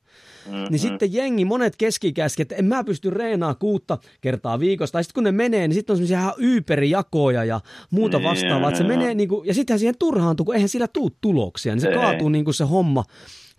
Mm-hmm. Niin sitten jengi, monet keskikäsket, että en mä pysty reenaa kuutta kertaa viikosta. Ja sitten kun ne menee, niin sitten on semmoisia ihan yyperijakoja ja muuta niin, vastaavaa. Että se menee niinku, ja sittenhän siihen turhaantuu, kun eihän sillä tuu tuloksia. Niin se Ei. kaatuu niinku se homma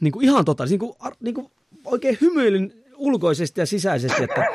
niinku ihan tota, niinku, niinku oikein hymyilyn ulkoisesti ja sisäisesti, että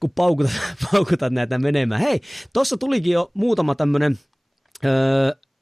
kun paukutat, paukutat näitä menemään. Hei, tuossa tulikin jo muutama tämmöinen öö,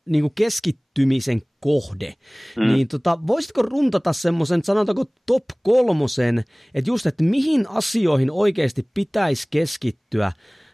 niin kuin keskittymisen kohde, mm. niin tota, voisitko runtata semmoisen, sanotaanko top kolmosen, että just, että mihin asioihin oikeasti pitäisi keskittyä,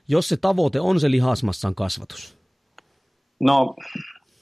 jos se tavoite on se lihasmassan kasvatus? No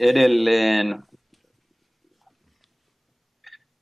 edelleen,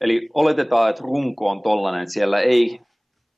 eli oletetaan, että runko on tollainen, että siellä ei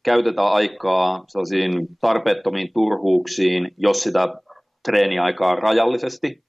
käytetä aikaa sellaisiin tarpeettomiin turhuuksiin, jos sitä treeniaikaa rajallisesti,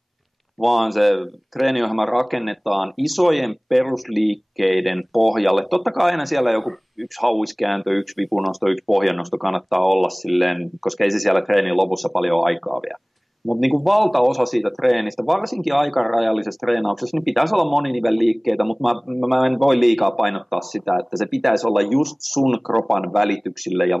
vaan se treeniohjelma rakennetaan isojen perusliikkeiden pohjalle. Totta kai aina siellä joku yksi hauiskääntö, yksi vipunosto, yksi pohjannosto kannattaa olla silleen, koska ei se siellä treenin lopussa paljon aikaa vielä. Mutta niin valtaosa siitä treenistä, varsinkin aikarajallisessa treenauksessa, niin pitäisi olla moninivel liikkeitä, mutta mä, mä en voi liikaa painottaa sitä, että se pitäisi olla just sun kropan välityksille ja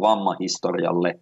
vammahistorialle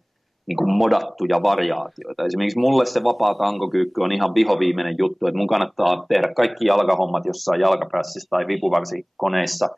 niin kuin modattuja variaatioita. Esimerkiksi mulle se vapaa tankokyykky on ihan vihoviimeinen juttu, että mun kannattaa tehdä kaikki jalkahommat jossain jalkaprässissä tai vipuvarsikoneissa,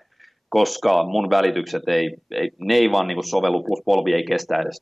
koska mun välitykset ei, ei ne ei vaan niin kuin sovellu, plus polvi ei kestä edes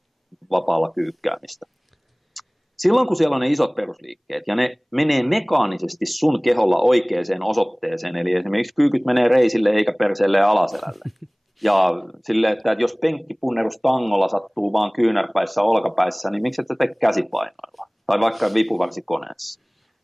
vapaalla kyykkäämistä. Silloin kun siellä on ne isot perusliikkeet ja ne menee mekaanisesti sun keholla oikeaan osoitteeseen, eli esimerkiksi kyykyt menee reisille eikä perseelle ja alaselälle, ja sille, että, jos penkkipunnerus tangolla sattuu vaan kyynärpäissä olkapäissä, niin miksi et sä tee käsipainoilla? Tai vaikka vipuvarsikoneessa.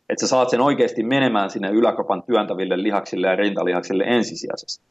Että sä saat sen oikeasti menemään sinne yläkropan työntäville lihaksille ja rintalihaksille ensisijaisesti.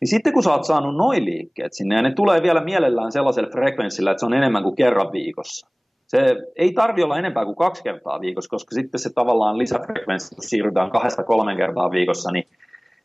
Niin sitten kun sä oot saanut noin liikkeet sinne, ja ne tulee vielä mielellään sellaisella frekvenssillä, että se on enemmän kuin kerran viikossa. Se ei tarvi olla enempää kuin kaksi kertaa viikossa, koska sitten se tavallaan lisäfrekvenssi, kun siirrytään kahdesta kolmen kertaa viikossa, niin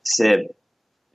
se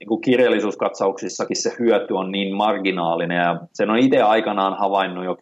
niin kuin kirjallisuuskatsauksissakin se hyöty on niin marginaalinen ja sen on itse aikanaan havainnut jo 10-15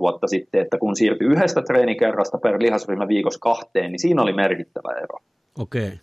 vuotta sitten, että kun siirtyi yhdestä treenikerrasta per lihasryhmä viikossa kahteen, niin siinä oli merkittävä ero. Okei. Okay.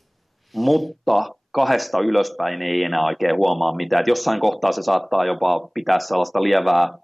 Mutta kahdesta ylöspäin ei enää oikein huomaa mitään. Että jossain kohtaa se saattaa jopa pitää sellaista lievää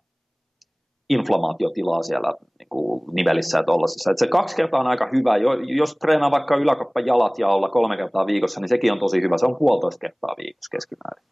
inflamaatiotilaa siellä niin kuin nivelissä ja tollasissa. Että se kaksi kertaa on aika hyvä. Jos treenaa vaikka yläkoppa jalat ja olla kolme kertaa viikossa, niin sekin on tosi hyvä. Se on puolitoista kertaa viikossa keskimäärin.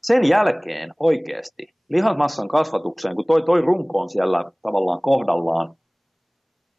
Sen jälkeen oikeasti lihasmassan kasvatukseen, kun toi, toi runko on siellä tavallaan kohdallaan,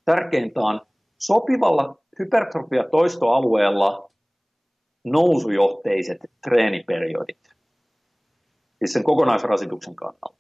tärkeintä on sopivalla hypertrofia-toistoalueella nousujohteiset treeniperiodit. Siis sen kokonaisrasituksen kannalta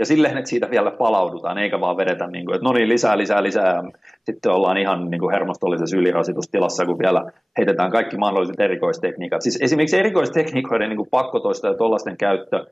ja silleen, että siitä vielä palaudutaan, eikä vaan vedetä, niin kuin, että no niin, lisää, lisää, lisää, sitten ollaan ihan niin kuin hermostollisessa ylirasitustilassa, kun vielä heitetään kaikki mahdolliset erikoistekniikat. Siis esimerkiksi erikoistekniikoiden niin kuin pakkotoista ja tuollaisten käyttö,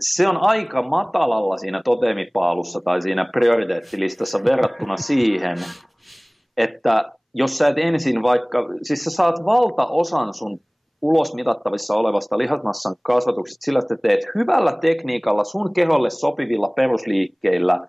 se on aika matalalla siinä totemipaalussa tai siinä prioriteettilistassa verrattuna siihen, että jos sä et ensin vaikka, siis sä saat valtaosan sun ulos mitattavissa olevasta lihasmassan kasvatuksesta sillä, että teet hyvällä tekniikalla sun keholle sopivilla perusliikkeillä,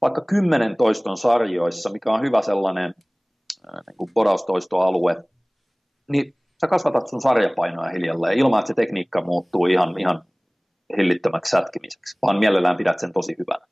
vaikka kymmenen toiston sarjoissa, mikä on hyvä sellainen niin kuin podaustoistoalue, niin sä kasvatat sun sarjapainoa hiljalleen ilman, että se tekniikka muuttuu ihan, ihan hillittömäksi sätkimiseksi, vaan mielellään pidät sen tosi hyvänä.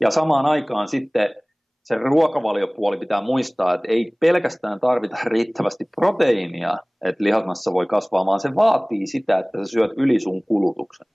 Ja samaan aikaan sitten se ruokavaliopuoli pitää muistaa, että ei pelkästään tarvita riittävästi proteiinia, että lihasmassa voi kasvaa, vaan se vaatii sitä, että sä syöt yli sun kulutuksen.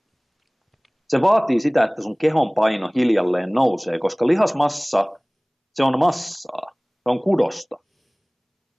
Se vaatii sitä, että sun kehon paino hiljalleen nousee, koska lihasmassa, se on massaa, se on kudosta.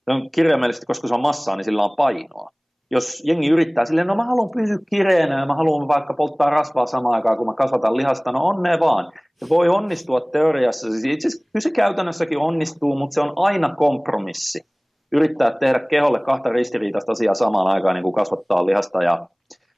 Se on kirjaimellisesti, koska se on massaa, niin sillä on painoa jos jengi yrittää silleen, no mä haluan pysyä kireänä ja mä haluan vaikka polttaa rasvaa samaan aikaan, kun mä kasvatan lihasta, no onnea vaan. Se voi onnistua teoriassa, siis itse asiassa käytännössäkin onnistuu, mutta se on aina kompromissi. Yrittää tehdä keholle kahta ristiriitaista asiaa samaan aikaan, niin kuin kasvattaa lihasta ja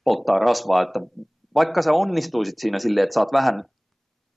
polttaa rasvaa, että vaikka sä onnistuisit siinä silleen, että saat vähän,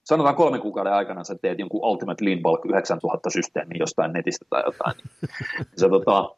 sanotaan kolmen kuukauden aikana sä teet jonkun Ultimate Lean Bulk 9000 systeemiä jostain netistä tai jotain, niin se tota,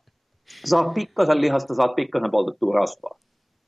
saat pikkasen lihasta, saat pikkasen poltettua rasvaa.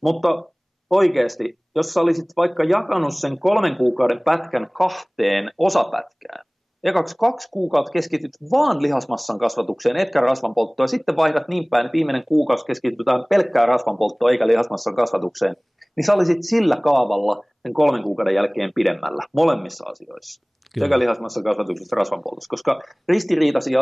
Mutta oikeasti, jos sä olisit vaikka jakanut sen kolmen kuukauden pätkän kahteen osapätkään, ekaksi kaksi kuukautta keskityt vaan lihasmassan kasvatukseen, etkä rasvanpolttoon, ja sitten vaihdat niin päin, että viimeinen kuukausi keskitytään pelkkää rasvanpolttoon eikä lihasmassan kasvatukseen, niin sä olisit sillä kaavalla sen kolmen kuukauden jälkeen pidemmällä molemmissa asioissa. Kyllä. sekä lihasmassa kasvatuksessa rasvanpoltossa, koska ristiriitaisia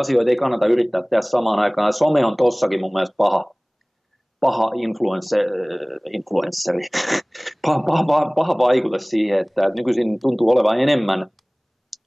asioita ei kannata yrittää tehdä samaan aikaan. Some on tossakin mun mielestä paha, paha influencer, influenceri, paha, paha, paha vaikute siihen, että nykyisin tuntuu olevan enemmän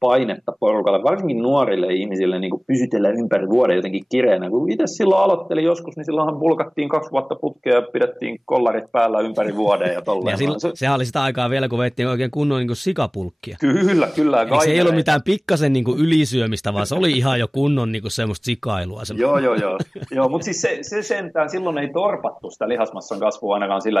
painetta porukalle, varsinkin nuorille ihmisille niin kuin pysytellä ympäri vuoden jotenkin kireänä. Kun itse silloin aloittelin joskus, niin silloinhan pulkattiin kaksi vuotta putkea ja pidettiin kollarit päällä ympäri vuoden ja tolleen. Ja silloin, se, sehän oli sitä aikaa vielä, kun veittiin oikein kunnon niin kuin sikapulkkia. Kyllä, kyllä. Eli se ei ollut mitään pikkasen niin kuin ylisyömistä, vaan se oli ihan jo kunnon niin kuin semmoista sikailua. joo, joo, joo. joo mutta siis se, se sentään silloin ei torpattu sitä lihasmassan kasvua ainakaan sillä,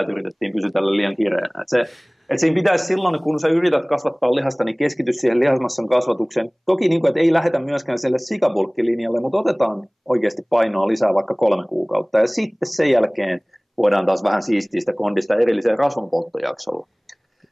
että yritettiin pysytellä liian kireänä. Et se, Et siinä pitäisi silloin, kun sä yrität kasvattaa lihasta, niin keskity siihen lihasmassan kasvatukseen. Toki niin kuin, että ei lähetä myöskään sille sikabulkkilinjalle, mutta otetaan oikeasti painoa lisää vaikka kolme kuukautta. Ja sitten sen jälkeen voidaan taas vähän siistiä sitä kondista erilliseen rasvanpolttojaksolla.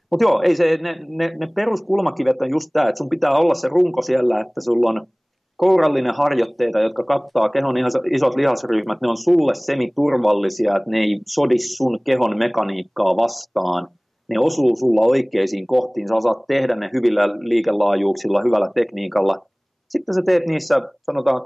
Mutta joo, ei se, ne, ne, ne peruskulmakivet on just tämä, että sun pitää olla se runko siellä, että sulla on kourallinen harjoitteita, jotka kattaa kehon isot lihasryhmät, ne on sulle semiturvallisia, että ne ei sodi sun kehon mekaniikkaa vastaan, ne osuu sulla oikeisiin kohtiin, sä osaat tehdä ne hyvillä liikelaajuuksilla, hyvällä tekniikalla. Sitten sä teet niissä, sanotaan 10-15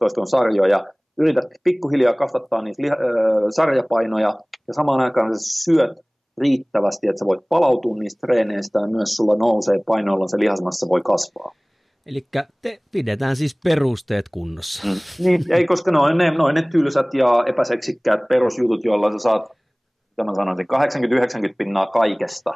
toiston sarjoja, yrität pikkuhiljaa kasvattaa niitä liha, äh, sarjapainoja, ja samaan aikaan sä syöt riittävästi, että sä voit palautua niistä treeneistä, ja myös sulla nousee painoilla, se lihasmassa voi kasvaa. Eli te pidetään siis perusteet kunnossa. Mm. Niin, ei, koska noin ne, noin ne tylsät ja epäseksikkäät perusjutut, joilla sä saat, mitä mä sanoisin, 80-90 pinnaa kaikesta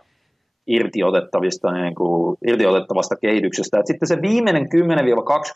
irtiotettavista, niin kuin, irtiotettavasta kehityksestä. Et sitten se viimeinen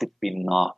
10-20 pinnaa,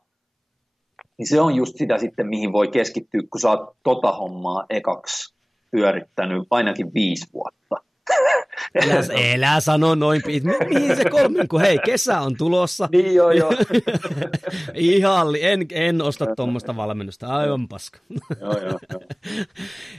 niin se on just sitä sitten, mihin voi keskittyä, kun sä oot tota hommaa ekaksi pyörittänyt ainakin viisi vuotta. Elä, elä sano noin, mihin se kolme, kun hei, kesä on tulossa. Niin joo, joo. Ihan, en, en osta tuommoista valmennusta, aivan paska. joo, joo, joo.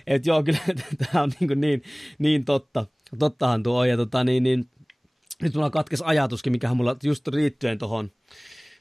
Et joo, kyllä tämä on niin, niin, niin totta. Tottahan tuo on, ja tota, niin, niin, nyt mulla katkesi ajatuskin, mikä mulla just riittyen tuohon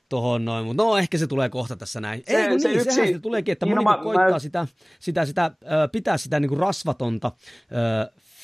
tuohon noin, mutta no ehkä se tulee kohta tässä näin. Se, Ei, kun se niin, yksi... sehän se tuleekin, että niin, moni no, mä, koittaa mä... sitä, sitä, sitä, pitää sitä niin kuin rasvatonta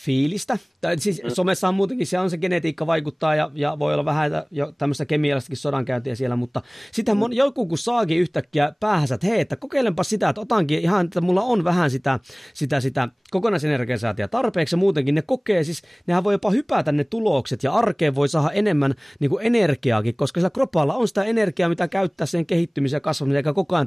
fiilistä. Tai siis mm. somessahan muutenkin se on se genetiikka vaikuttaa ja, ja voi olla vähän jo tämmöistä kemiallistakin sodankäyntiä siellä, mutta sitten mm. joku kun saakin yhtäkkiä päähänsä, että hei, että kokeilenpa sitä, että otankin ihan, että mulla on vähän sitä, sitä, sitä kokonaisenergiasäätiä tarpeeksi ja muutenkin ne kokee, siis nehän voi jopa hypätä ne tulokset ja arkeen voi saada enemmän niin kuin energiaakin, koska sillä kropalla on sitä energiaa, mitä käyttää sen kehittymiseen ja kasvamiseen, eikä koko ajan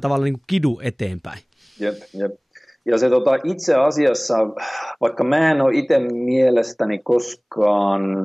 tavallaan niin kuin kidu eteenpäin. Jep, jep. Ja se tota, itse asiassa, vaikka mä en ole itse mielestäni koskaan,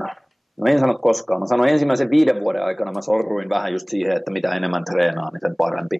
no en sano koskaan, mä sanoin ensimmäisen viiden vuoden aikana mä sorruin vähän just siihen, että mitä enemmän treenaa, niin sen parempi.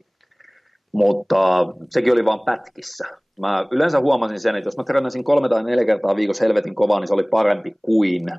Mutta sekin oli vaan pätkissä. Mä yleensä huomasin sen, että jos mä treenasin kolme tai neljä kertaa viikossa helvetin kovaa, niin se oli parempi kuin,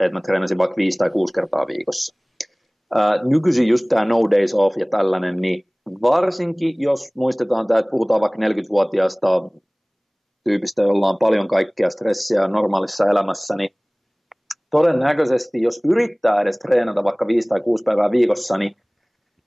että mä treenasin vaikka viisi tai kuusi kertaa viikossa. Ää, nykyisin just tämä no days off ja tällainen, niin Varsinkin, jos muistetaan tämä, että puhutaan vaikka 40-vuotiaasta tyypistä, jolla on paljon kaikkea stressiä normaalissa elämässä, niin todennäköisesti, jos yrittää edes treenata vaikka 5 tai 6 päivää viikossa, niin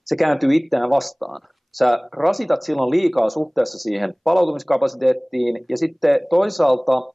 se kääntyy itseään vastaan. Sä rasitat silloin liikaa suhteessa siihen palautumiskapasiteettiin, ja sitten toisaalta,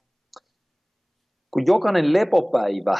kun jokainen lepopäivä,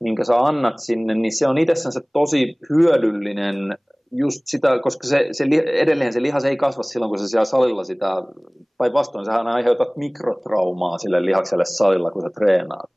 minkä sä annat sinne, niin se on itsessänsä tosi hyödyllinen just sitä, koska se, se, edelleen se lihas ei kasva silloin, kun se siellä salilla sitä, päinvastoin sehän aiheutat mikrotraumaa sille lihakselle salilla, kun sä treenaat.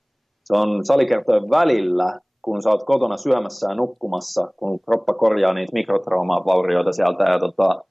Se on salikertojen välillä, kun sä oot kotona syömässä ja nukkumassa, kun kroppa korjaa niitä mikrotraumaa vaurioita sieltä ja, tota,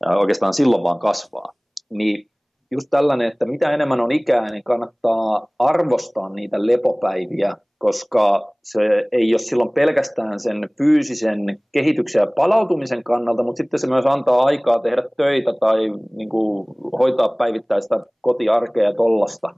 ja oikeastaan silloin vaan kasvaa. Niin just tällainen, että mitä enemmän on ikää, niin kannattaa arvostaa niitä lepopäiviä, koska se ei ole silloin pelkästään sen fyysisen kehityksen ja palautumisen kannalta, mutta sitten se myös antaa aikaa tehdä töitä tai niin kuin, hoitaa päivittäistä kotiarkea ja tollasta.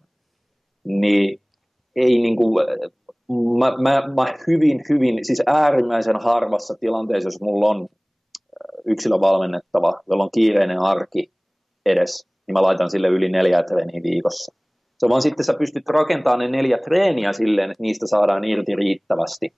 Niin ei niin kuin, mä, mä, mä hyvin, hyvin, siis äärimmäisen harvassa tilanteessa, jos mulla on yksilövalmennettava, jolla on kiireinen arki edes, niin mä laitan sille yli neljä treeniä viikossa. Se on vaan sitten sä pystyt rakentamaan ne neljä treeniä silleen, että niistä saadaan irti riittävästi.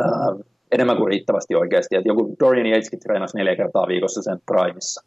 Äh, enemmän kuin riittävästi oikeasti. Et joku Dorian Yateskin treenasi neljä kertaa viikossa sen primissa.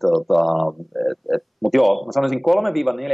tota, Mutta joo, mä sanoisin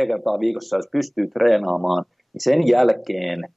3-4 kertaa viikossa, jos pystyy treenaamaan, niin sen jälkeen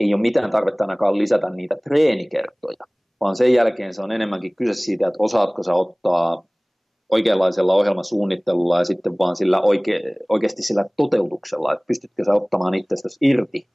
ei ole mitään tarvetta ainakaan lisätä niitä treenikertoja, vaan sen jälkeen se on enemmänkin kyse siitä, että osaatko sä ottaa oikeanlaisella ohjelmasuunnittelulla ja sitten vaan sillä oike, oikeasti sillä toteutuksella, että pystytkö sä ottamaan itsestäsi irti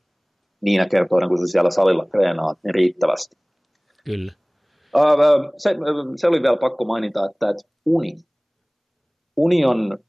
niinä kertoina, kun sä siellä salilla treenaat, niin riittävästi. Kyllä. Se, se oli vielä pakko mainita, että, että uni. Uni on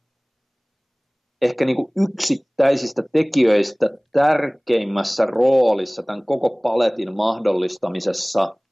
ehkä niin kuin yksittäisistä tekijöistä tärkeimmässä roolissa tämän koko paletin mahdollistamisessa –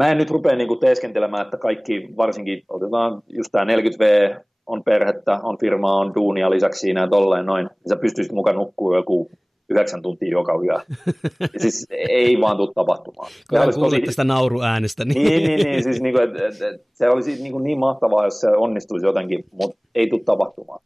mä en nyt rupea niin teeskentelemään, että kaikki, varsinkin otetaan just tämä 40V, on perhettä, on firmaa, on duunia lisäksi siinä ja tolleen noin, niin sä pystyisit mukaan nukkua joku yhdeksän tuntia joka yö. siis ei vaan tule tapahtumaan. Kun tosi... tästä nauruäänestä. Niin, niin, niin, niin siis niin kuin, että, että, se olisi niin, kuin niin mahtavaa, jos se onnistuisi jotenkin, mutta ei tule tapahtumaan.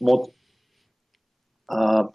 Mutta äh,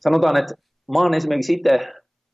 sanotaan, että mä oon esimerkiksi itse,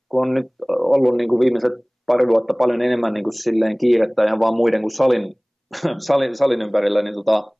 kun on nyt ollut niin kuin viimeiset pari vuotta paljon enemmän niin kuin silleen kiirettä ihan vaan muiden kuin salin, salin, salin ympärillä, niin tota,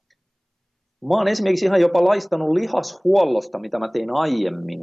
Mä oon esimerkiksi ihan jopa laistanut lihashuollosta, mitä mä tein aiemmin.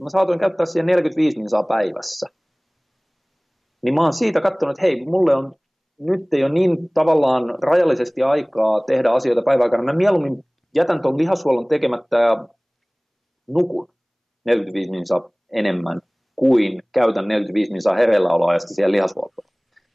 Mä saatoin käyttää siihen 45 minsaa päivässä. Niin mä oon siitä katsonut, että hei, mulle on nyt ei ole niin tavallaan rajallisesti aikaa tehdä asioita päiväaikana. Mä mieluummin jätän tuon lihashuollon tekemättä ja nukun 45 minsaa enemmän kuin käytän 45 minsaa hereilläoloajasta siellä lihashuoltoon.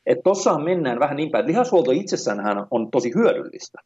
Että tossahan mennään vähän niin päin, että lihashuolto itsessään on tosi hyödyllistä.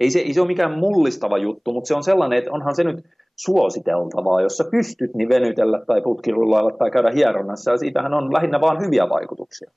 Ei se, ei se ole mikään mullistava juttu, mutta se on sellainen, että onhan se nyt suositeltavaa, jos sä pystyt niin venytellä tai putkirullailla tai käydä hieronnassa, ja siitähän on lähinnä vain hyviä vaikutuksia.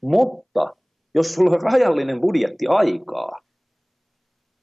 Mutta jos sulla on rajallinen budjetti aikaa,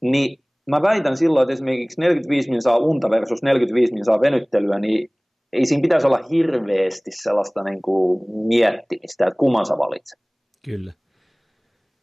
niin mä väitän silloin, että esimerkiksi 45 min saa unta versus 45 min saa venyttelyä, niin ei siinä pitäisi olla hirveästi sellaista niin kuin miettimistä, että kumman sä valitset. Kyllä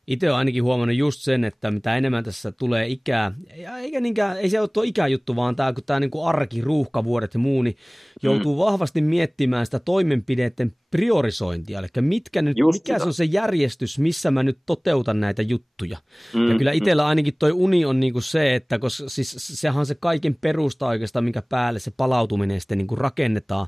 itse olen ainakin huomannut just sen, että mitä enemmän tässä tulee ikää, eikä niinkään, ei se ole tuo ikäjuttu, vaan tämä, kun tämä niin arki, ruuhkavuodet ja muu, niin joutuu mm. vahvasti miettimään sitä toimenpideiden priorisointia, eli mitkä nyt, mikä se on se järjestys, missä mä nyt toteutan näitä juttuja. Mm, ja kyllä mm. itsellä ainakin toi uni on niinku se, että koska siis sehän on se kaiken perusta oikeastaan, minkä päälle se palautuminen sitten niinku rakennetaan,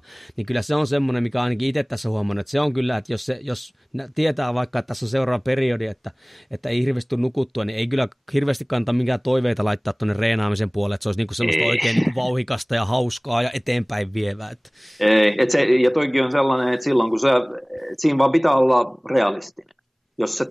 niin kyllä se on semmoinen, mikä ainakin itse tässä huomannut, että se on kyllä, että jos, se, jos tietää vaikka, että tässä on seuraava periodi, että, että ei hirveästi nukuttua, niin ei kyllä hirveästi kannata minkään toiveita laittaa tuonne reenaamisen puolelle, että se olisi niinku semmoista ei. oikein niinku vauhikasta ja hauskaa ja eteenpäin vievää. Että. Ei, et se, ja toikin on sellainen, että silloin kun kun se, siinä vaan pitää olla realistinen. Jos sä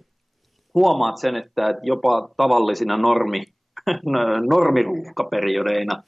huomaat sen, että jopa tavallisina normi, normiruuhkaperiodeina,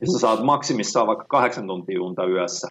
jossa saat maksimissaan vaikka kahdeksan tuntia unta yössä,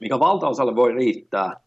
mikä valtaosalle voi riittää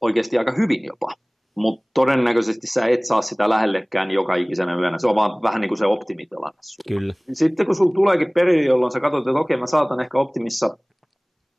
oikeasti aika hyvin jopa, mutta todennäköisesti sä et saa sitä lähellekään joka ikisenä yönä. Se on vaan vähän niin kuin se optimitilanne. Kyllä. Sitten kun sulla tuleekin periodi, jolloin sä katsot, että okei, mä saatan ehkä optimissa,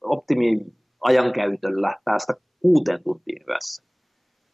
optimi ajankäytöllä päästä kuuteen tuntiin yössä,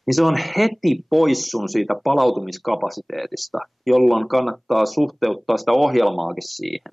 niin se on heti pois sun siitä palautumiskapasiteetista, jolloin kannattaa suhteuttaa sitä ohjelmaakin siihen.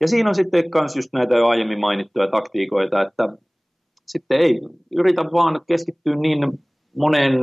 Ja siinä on sitten myös just näitä jo aiemmin mainittuja taktiikoita, että sitten ei yritä vaan keskittyä niin moneen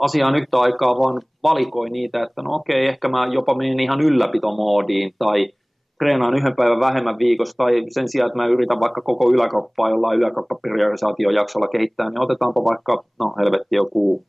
asiaan yhtä aikaa, vaan valikoi niitä, että no okei, ehkä mä jopa menen ihan ylläpitomoodiin tai treenaan yhden päivän vähemmän viikossa, tai sen sijaan, että mä yritän vaikka koko yläkroppaa jollain yläkroppapriorisaatiojaksolla kehittää, niin otetaanpa vaikka, no helvetti, joku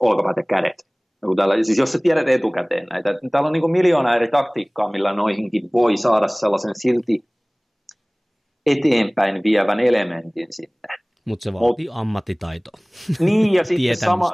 olkapäät ja kädet. Joku tällä, siis jos sä tiedät etukäteen näitä, että täällä on niin miljoona eri taktiikkaa, millä noihinkin voi saada sellaisen silti eteenpäin vievän elementin sinne. Mutta se vaatii Mut, ammattitaitoa. Niin, ja sitten sama,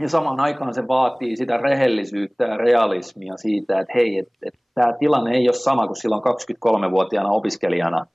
ja samaan aikaan se vaatii sitä rehellisyyttä ja realismia siitä, että hei, että et, tämä tilanne ei ole sama kuin silloin 23-vuotiaana opiskelijana,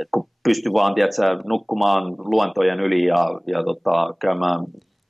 et kun pystyy vaan tiedätkö, nukkumaan luentojen yli ja, ja tota, käymään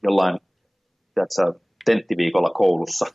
jollain tiedätkö, tenttiviikolla koulussa.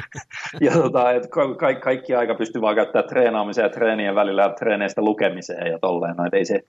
ja tota, et ka- kaikki aika pystyy vaan käyttämään treenaamiseen ja treenien välillä ja treeneistä lukemiseen ja tolleen. No, et ei se,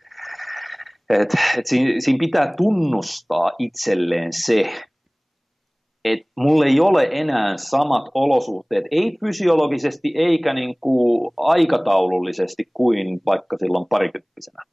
et, et siinä, siinä pitää tunnustaa itselleen se, että mulla ei ole enää samat olosuhteet, ei fysiologisesti eikä niin kuin aikataulullisesti kuin vaikka silloin parikymppisenä.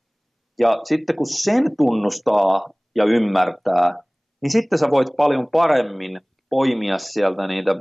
Ja sitten kun sen tunnustaa ja ymmärtää, niin sitten sä voit paljon paremmin poimia sieltä niitä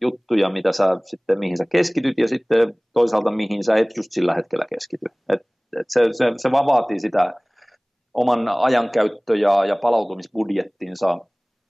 juttuja, mitä sä sitten, mihin sä keskityt ja sitten toisaalta mihin sä et just sillä hetkellä keskity. Et, et se, se, se vaan vaatii sitä oman ajankäyttö- ja, ja palautumisbudjettinsa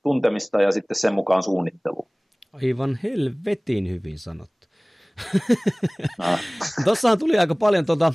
tuntemista ja sitten sen mukaan suunnittelu. Aivan helvetin hyvin sanottu. No. Tuossahan tuli aika paljon, tuota,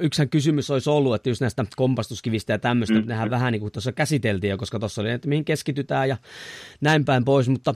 yksihän kysymys olisi ollut, että just näistä kompastuskivistä ja tämmöistä, mm. nehän vähän niin kuin tuossa käsiteltiin jo, koska tuossa oli, että mihin keskitytään ja näin päin pois, mutta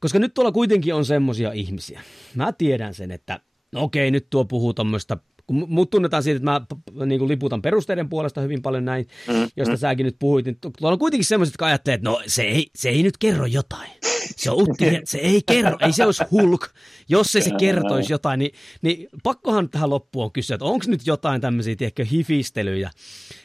koska nyt tuolla kuitenkin on semmoisia ihmisiä. Mä tiedän sen, että no okei, nyt tuo puhuu tuommoista kun mut tunnetaan siitä, että mä niin kuin liputan perusteiden puolesta hyvin paljon näin, mm, josta mm. säkin nyt puhuit, niin tuolla on kuitenkin semmoiset, jotka ajattelee, että no se ei, se ei nyt kerro jotain. Se on utti, se ei kerro, ei se olisi hulk. Jos ei se kertoisi jotain, niin, niin pakkohan tähän loppuun kysyä, että onko nyt jotain tämmöisiä, tiedätkö, hifistelyjä,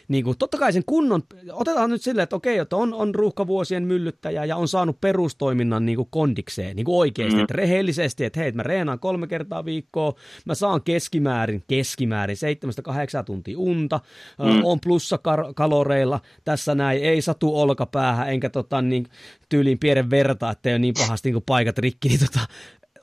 niin kuin, totta kai sen kunnon, otetaan nyt silleen, että okei, että on, on ruuhkavuosien myllyttäjä ja on saanut perustoiminnan niin kuin kondikseen, niin kuin oikeasti, mm. että rehellisesti, että hei, mä reenaan kolme kertaa viikkoa, mä saan keskimäärin, keskimäärin 7-8 tuntia unta, mm. on plussakaloreilla, tässä näin, ei satu olkapäähän, enkä tota, niin, tyyliin pienen verta, että ei ole niin pahasti niin kuin paikat rikki, niin tota,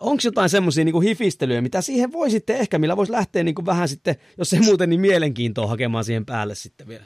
onko jotain semmoisia niin hifistelyjä, mitä siihen voi sitten ehkä, millä voisi lähteä niin kuin vähän sitten, jos ei muuten, niin mielenkiintoa hakemaan siihen päälle sitten vielä?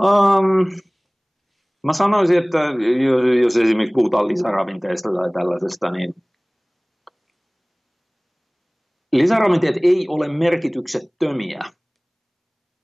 Um, mä sanoisin, että jos, jos esimerkiksi puhutaan lisäravinteista tai tällaisesta, niin lisäravinteet ei ole merkityksettömiä,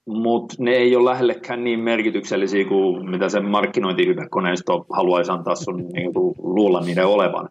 mutta ne ei ole lähellekään niin merkityksellisiä kuin mitä se markkinointihypekoneisto haluaisi antaa sun niin kuin, luulla niiden olevan.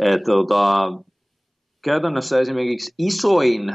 Et, tota, käytännössä esimerkiksi isoin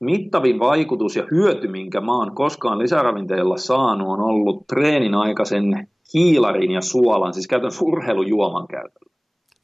mittavin vaikutus ja hyöty, minkä mä oon koskaan lisäravinteilla saanut, on ollut treenin aikaisen hiilarin ja suolan, siis käytännössä urheilujuoman käytöllä.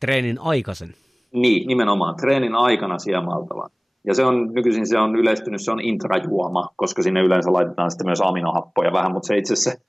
Treenin aikaisen? Niin, nimenomaan. Treenin aikana siemaltavan. Ja se on, nykyisin se on yleistynyt, se on intrajuoma, koska sinne yleensä laitetaan sitten myös aminohappoja vähän, mutta se itse asiassa,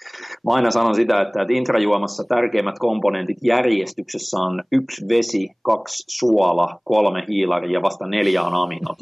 mä aina sanon sitä, että, että intrajuomassa tärkeimmät komponentit järjestyksessä on yksi vesi, kaksi suola, kolme hiilari ja vasta neljä on aminot.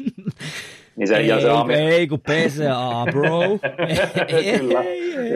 Niin se, ei, ja se ami... ei, kun PCA, bro. Kyllä,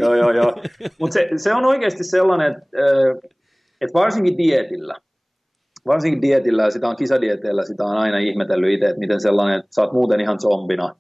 joo, joo, joo. Mutta se, se on oikeasti sellainen, että, että varsinkin dietillä – varsinkin dietillä ja sitä on kisadieteillä, sitä on aina ihmetellyt itse, että miten sellainen, että sä oot muuten ihan zombina.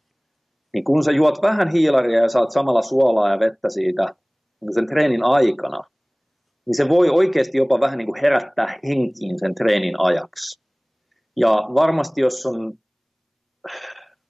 Niin kun sä juot vähän hiilaria ja saat samalla suolaa ja vettä siitä niin sen treenin aikana, niin se voi oikeasti jopa vähän niin kuin herättää henkiin sen treenin ajaksi. Ja varmasti jos on,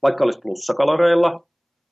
vaikka olisi plussakaloreilla,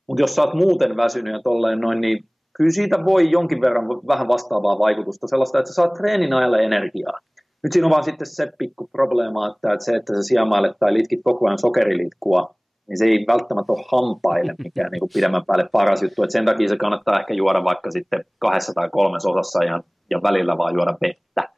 mutta jos sä oot muuten väsynyt ja tolleen noin, niin kyllä siitä voi jonkin verran vähän vastaavaa vaikutusta, sellaista, että sä saat treenin ajalle energiaa. Nyt siinä on vaan sitten se pikku probleema, että, se, että sä sijamailet tai litkit koko ajan sokerilitkua, niin se ei välttämättä ole hampaille mikään niin kuin pidemmän päälle paras juttu. että sen takia se kannattaa ehkä juoda vaikka sitten kahdessa tai kolmessa osassa ja, ja välillä vaan juoda vettä.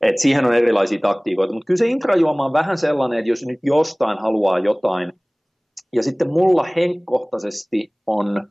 Et siihen on erilaisia taktiikoita, mutta kyllä se intrajuoma on vähän sellainen, että jos nyt jostain haluaa jotain, ja sitten mulla henkkohtaisesti on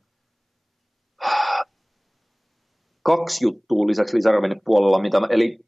kaksi juttua lisäksi lisäravinnepuolella, mitä mä, eli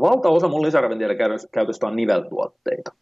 valtaosa mun lisäravinteiden käytöstä on niveltuotteita.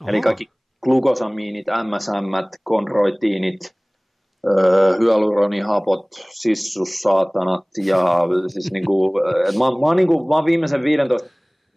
Aha. Eli kaikki glukosamiinit, MSM, konroitiinit, öö, hyaluronihapot, sissussaatanat ja siis niinku, et mä, mä, oon niinku, mä oon viimeisen 15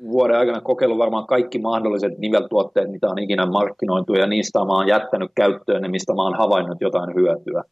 vuoden aikana kokeillut varmaan kaikki mahdolliset niveltuotteet, mitä on ikinä markkinointu, ja niistä mä oon jättänyt käyttöön ne, mistä mä oon havainnut jotain hyötyä.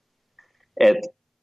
Et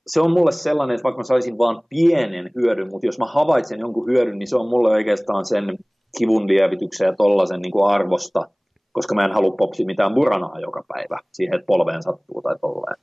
se on mulle sellainen, että vaikka mä saisin vain pienen hyödyn, mutta jos mä havaitsen jonkun hyödyn, niin se on mulle oikeastaan sen kivun lievityksen ja tollasen niin kuin arvosta, koska mä en halua popsia mitään buranaa joka päivä siihen, että polveen sattuu tai tolleen.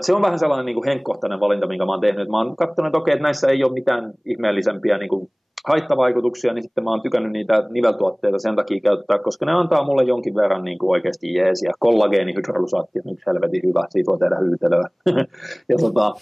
Se on vähän sellainen niin kuin henkkohtainen valinta, minkä mä oon tehnyt. Mä oon katsonut, että okei, että näissä ei ole mitään ihmeellisempiä niin kuin haittavaikutuksia, niin sitten mä oon tykännyt niitä niveltuotteita sen takia käyttää, koska ne antaa mulle jonkin verran niin kuin oikeasti jeesiä. Kollageenihydrolysaatti on yksi helvetin hyvä, siitä voi tehdä hyytelöä. ja tota,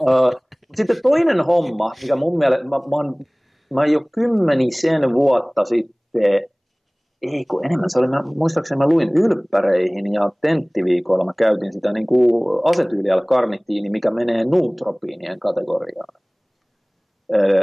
uh, sitten toinen homma, mikä mun mielestä, mä, mä, oon, mä jo kymmenisen vuotta sitten, ei kun enemmän, se oli, mä, muistaakseni mä luin ylppäreihin ja tenttiviikoilla mä käytin sitä niin kuin asetyylialla karnittiini, mikä menee nuutropiinien kategoriaan.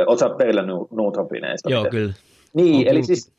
Oletko perillä nootropineista? Joo, miten? kyllä. Niin, eli siis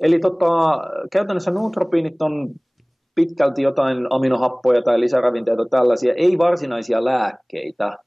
Eli tota, käytännössä nootropiinit on pitkälti jotain aminohappoja tai lisäravinteita tällaisia, ei varsinaisia lääkkeitä,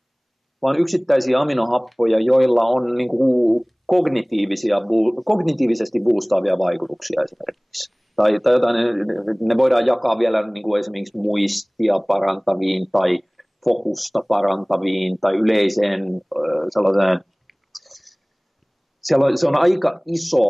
vaan yksittäisiä aminohappoja, joilla on niin kuin kognitiivisia, kognitiivisesti boostaavia vaikutuksia esimerkiksi. Tai, tai jotain, ne voidaan jakaa vielä niin kuin esimerkiksi muistia parantaviin tai fokusta parantaviin tai yleiseen sellaiseen siellä on, se on aika iso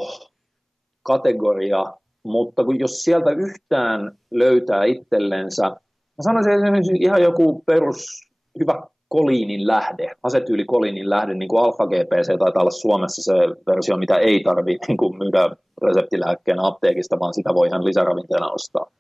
kategoria, mutta kun jos sieltä yhtään löytää itsellensä, mä sanoisin esimerkiksi ihan joku perus hyvä koliinin lähde, asetyylikoliinin lähde, niin kuin alfa-GPC taitaa olla Suomessa se versio, mitä ei tarvitse niin myydä reseptilääkkeenä apteekista, vaan sitä voi ihan lisäravinteena ostaa.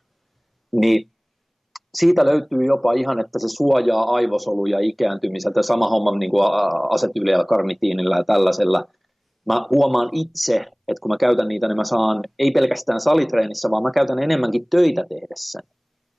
Niin siitä löytyy jopa ihan, että se suojaa aivosoluja ikääntymiseltä. Sama homma niin kuin asetyyliä karnitiinilla ja tällaisella. Mä huomaan itse, että kun mä käytän niitä, niin mä saan ei pelkästään salitreenissä, vaan mä käytän enemmänkin töitä tehdessä.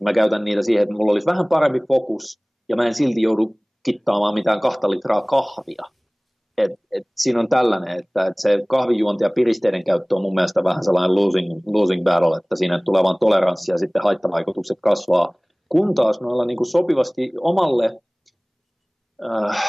Mä käytän niitä siihen, että mulla olisi vähän parempi fokus ja mä en silti joudu kittaamaan mitään kahta litraa kahvia. Et, et siinä on tällainen, että et se kahvijuonti ja piristeiden käyttö on mun mielestä vähän sellainen losing, losing battle, että siinä tulee vaan toleranssi ja sitten haittavaikutukset kasvaa. Kun taas noilla niin kuin sopivasti omalle äh,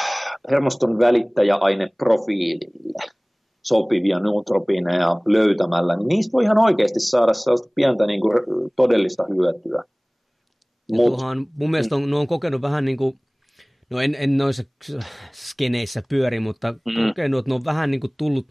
hermoston välittäjäaineprofiilille sopivia nootropineja löytämällä, niin niistä voi ihan oikeasti saada sellaista pientä niin kuin, todellista hyötyä. Mut, Tuohan, mun mielestä on, ne on kokenut vähän niin kuin no en, en noissa skeneissä pyöri, mutta mm. kokenut, että ne on vähän niin kuin tullut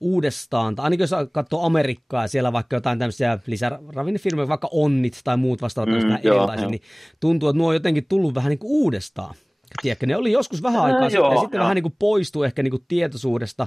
uudestaan, tai ainakin jos katsoo Amerikkaa ja siellä vaikka jotain tämmöisiä lisäravinnefirmoja, vaikka Onnit tai muut vastaavat mm, erilaiset, niin tuntuu, että nuo on jotenkin tullut vähän niin kuin uudestaan. Tiedätkö, ne oli joskus vähän aikaa äh, sitten, joo, ja sitten joo. vähän niin kuin poistui ehkä niin kuin tietoisuudesta,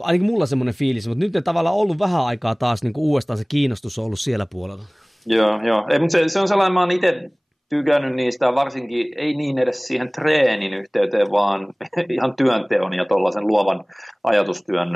ainakin mulla semmoinen fiilis, mutta nyt ne tavallaan ollut vähän aikaa taas niin kuin uudestaan se kiinnostus on ollut siellä puolella. Joo, joo. Ei, mutta se, se on sellainen, mä oon itse tykännyt niistä, varsinkin ei niin edes siihen treenin yhteyteen, vaan ihan työnteon ja tuollaisen luovan ajatustyön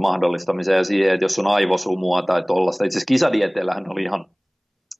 mahdollistamiseen ja siihen, että jos on aivosumua tai tuollaista. Itse asiassa kisadieteellähän oli ihan,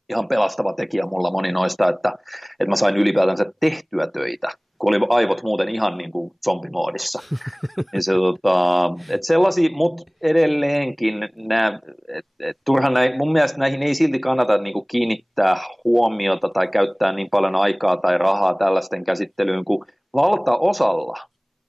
ihan pelastava tekijä mulla moni noista, että, että mä sain ylipäätänsä tehtyä töitä kun oli aivot muuten ihan niin kuin zombimoodissa. niin se, tota, et sellaisia, mutta edelleenkin nämä, et, et, turhan näin, mun mielestä näihin ei silti kannata niin kuin kiinnittää huomiota tai käyttää niin paljon aikaa tai rahaa tällaisten käsittelyyn, kun valtaosalla,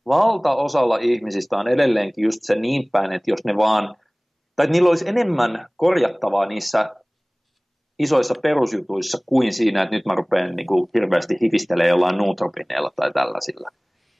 valtaosalla ihmisistä on edelleenkin just se niin päin, että jos ne vaan, tai niillä olisi enemmän korjattavaa niissä isoissa perusjutuissa kuin siinä, että nyt mä rupean niin kuin hirveästi hivistelemään jollain nootropineilla tai tällaisilla.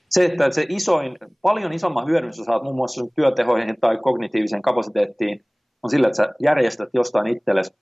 Se, että se isoin, paljon isomman hyödyn sä saat muun muassa työtehoihin tai kognitiiviseen kapasiteettiin, on sillä, että sä järjestät jostain itsellesi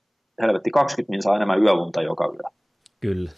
helvetti 20 min saa enemmän yövunta joka yö. Kyllä.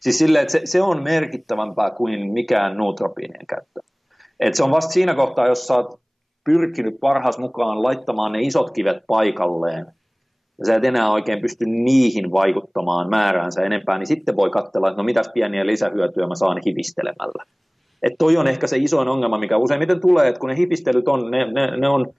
Siis sille, että se, se on merkittävämpää kuin mikään nootropiinien käyttö. Et se on vasta siinä kohtaa, jos sä oot pyrkinyt parhaas mukaan laittamaan ne isot kivet paikalleen – ja sä et enää oikein pysty niihin vaikuttamaan määräänsä enempää, niin sitten voi katsella, että no mitäs pieniä lisähyötyä mä saan hivistelemällä. Että toi on ehkä se isoin ongelma, mikä useimmiten tulee, että kun ne hivistelyt on, ne, ne, ne on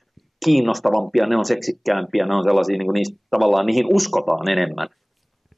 kiinnostavampia, ne on seksikkäämpiä, ne on sellaisia, niin kuin niistä, tavallaan niihin uskotaan enemmän,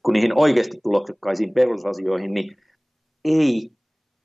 kun niihin oikeasti tuloksekkaisiin perusasioihin, niin ei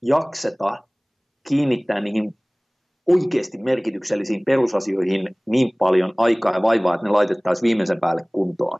jakseta kiinnittää niihin oikeasti merkityksellisiin perusasioihin niin paljon aikaa ja vaivaa, että ne laitettaisiin viimeisen päälle kuntoon.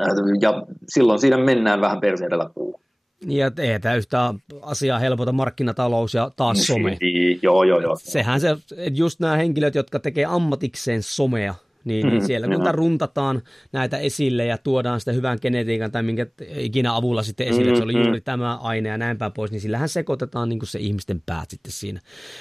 Äh, ja silloin siinä mennään vähän perseedellä puuhun. Ja ei tämä yhtä asiaa helpota markkinatalous ja taas some. Niin, joo, joo, joo. Sehän se, just nämä henkilöt, jotka tekee ammatikseen somea, niin, niin siellä kun mm-hmm. runtataan näitä esille ja tuodaan sitä hyvän genetiikan tai minkä ikinä avulla sitten esille, mm-hmm. että se oli mm-hmm. juuri tämä aine ja näin päin pois, niin sillähän sekoitetaan niin kuin se ihmisten päät sitten siinä.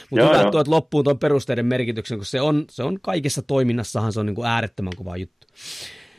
Mutta hyvä, että tuot loppuun tuon perusteiden merkityksen, kun se on, se on kaikessa toiminnassahan se on niin kuin äärettömän kova juttu.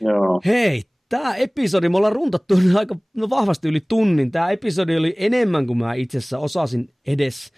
Joo. Hei, tämä episodi, me ollaan runtattu aika no vahvasti yli tunnin. Tämä episodi oli enemmän kuin mä itse asiassa osasin edes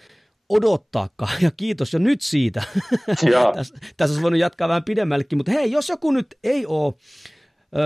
odottaakaan, ja kiitos jo nyt siitä. tässä, tässä olisi voinut jatkaa vähän pidemmällekin, mutta hei, jos joku nyt ei ole,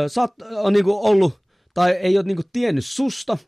sä oot, on niinku ollut, tai ei ole niinku tiennyt susta,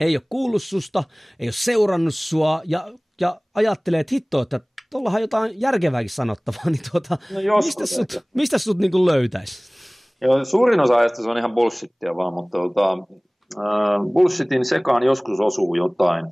ei ole kuullut susta, ei ole seurannut sua, ja, ja ajattelee, että hitto, että tuollahan jotain järkevääkin sanottavaa, niin tuota, no mistä sut, mistä sut niinku löytäisi? Joo, suurin osa ajasta se on ihan bullshittia vaan, mutta tuota, äh, bullshitin sekaan joskus osuu jotain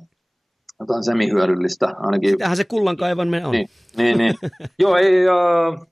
jotain semihyödyllistä ainakin. Sitähän se kullankaivaminen on. Niin, niin, niin. Joo, ei, uh,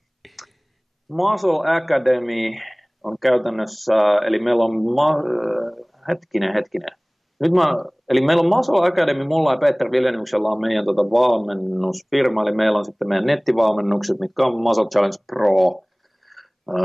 Muscle Academy on käytännössä, eli meillä on, ma, uh, hetkinen, hetkinen. Nyt mä, eli meillä on Muscle Academy, mulla ja Peter Viljanyksellä on meidän tota valmennusfirma, eli meillä on sitten meidän nettivalmennukset, mitkä on Muscle Challenge Pro,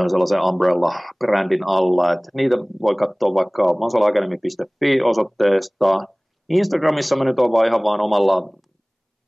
sellaisen umbrella-brändin alla. Et niitä voi katsoa vaikka muscleacademy.fi osoitteesta, Instagramissa mä nyt on vaan ihan vaan omalla,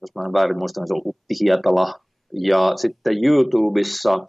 jos mä en väärin muista, niin se on Utti Hietala. Ja sitten YouTubessa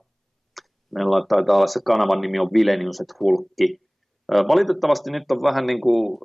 meillä taitaa olla se kanavan nimi on Vilenius et Hulkki. Valitettavasti nyt on vähän niin kuin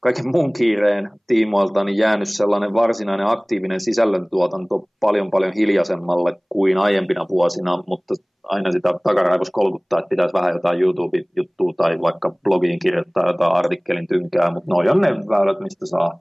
kaiken muun kiireen tiimoilta niin jäänyt sellainen varsinainen aktiivinen sisällöntuotanto paljon paljon hiljaisemmalle kuin aiempina vuosina, mutta aina sitä takaraivos kolkuttaa, että pitäisi vähän jotain YouTube-juttua tai vaikka blogiin kirjoittaa jotain artikkelin tynkää, mutta noin on ne väylät, mistä saa,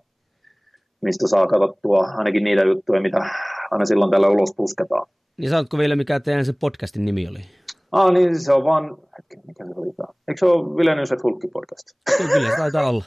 mistä saa katsottua ainakin niitä juttuja, mitä aina silloin tällä ulos pusketaan. Niin saatko vielä, mikä teidän se podcastin nimi oli? Ah niin, se on vaan, hetki, mikä se oli tämä? Eikö se ole Ville Nyyset Hulkki podcast? Kyllä, se taitaa olla.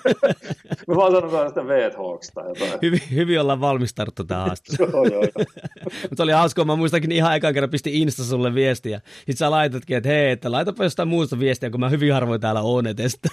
Me vaan sanotaan sitä Hawks tai jotain. Hyvin, hyvin ollaan valmistarttu tähän haastatteluun. joo, joo. Mutta oli hauskaa, mä muistakin ihan ekan kerran pisti Insta sulle viestiä. Sitten sä laitatkin, että hei, että laitapa jostain muusta viestiä, kun mä hyvin harvoin täällä oon etestä.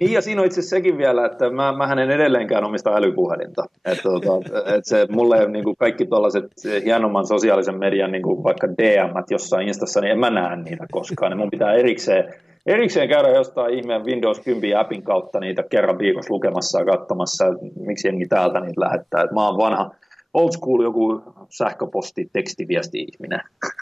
niin ja siinä on itse sekin vielä, että mä, mä en edelleenkään omista älypuhelinta. Että tota, et se, mulle niin kuin kaikki tuollaiset hienomman sosiaalisen median, niin kuin vaikka DM jossain Instassa, niin en mä näe niitä koskaan. Mun pitää erikseen, erikseen käydä jostain ihmeen Windows 10 appin kautta niitä kerran viikossa lukemassa ja katsomassa, että miksi jengi täältä niitä lähettää. Et mä oon vanha, old school joku sähköposti, tekstiviesti ihminen.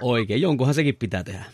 Oikein, jonkunhan sekin pitää tehdä.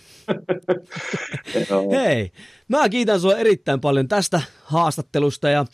hei, mä kiitän sua erittäin paljon tästä haastattelusta ja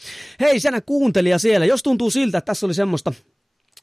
hei, senä kuuntelija siellä, jos tuntuu siltä, että tässä oli semmoista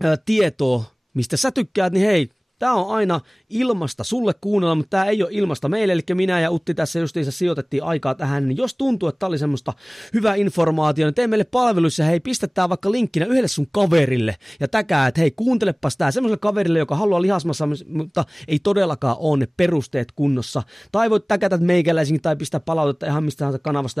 ää, tietoa, mistä sä tykkäät, niin hei, Tämä on aina ilmasta sulle kuunnella, mutta tämä ei ole ilmasta meille, eli minä ja Utti tässä justiinsa sijoitettiin aikaa tähän, niin jos tuntuu, että tämä oli semmoista hyvää informaatiota, niin tee meille palveluissa, hei, pistä tämä vaikka linkkinä yhdelle sun kaverille, ja täkää, että hei, kuuntelepas tämä semmoiselle kaverille, joka haluaa lihasmassa, mutta ei todellakaan ole ne perusteet kunnossa, tai voit täkätä meikäläisin tai pistää palautetta ihan mistä tahansa kanavasta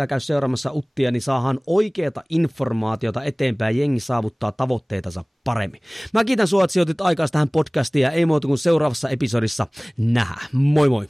ja käy seuraamassa Uttia, niin saahan oikeata informaatiota eteenpäin, jengi saavuttaa tavoitteitansa paremmin. Mä kiitän sua, että sijoitit aikaa tähän podcastiin ja ei muuta kuin seuraavassa episodissa nähdään. Moi moi!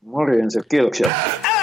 Morjens ja kiitoksia.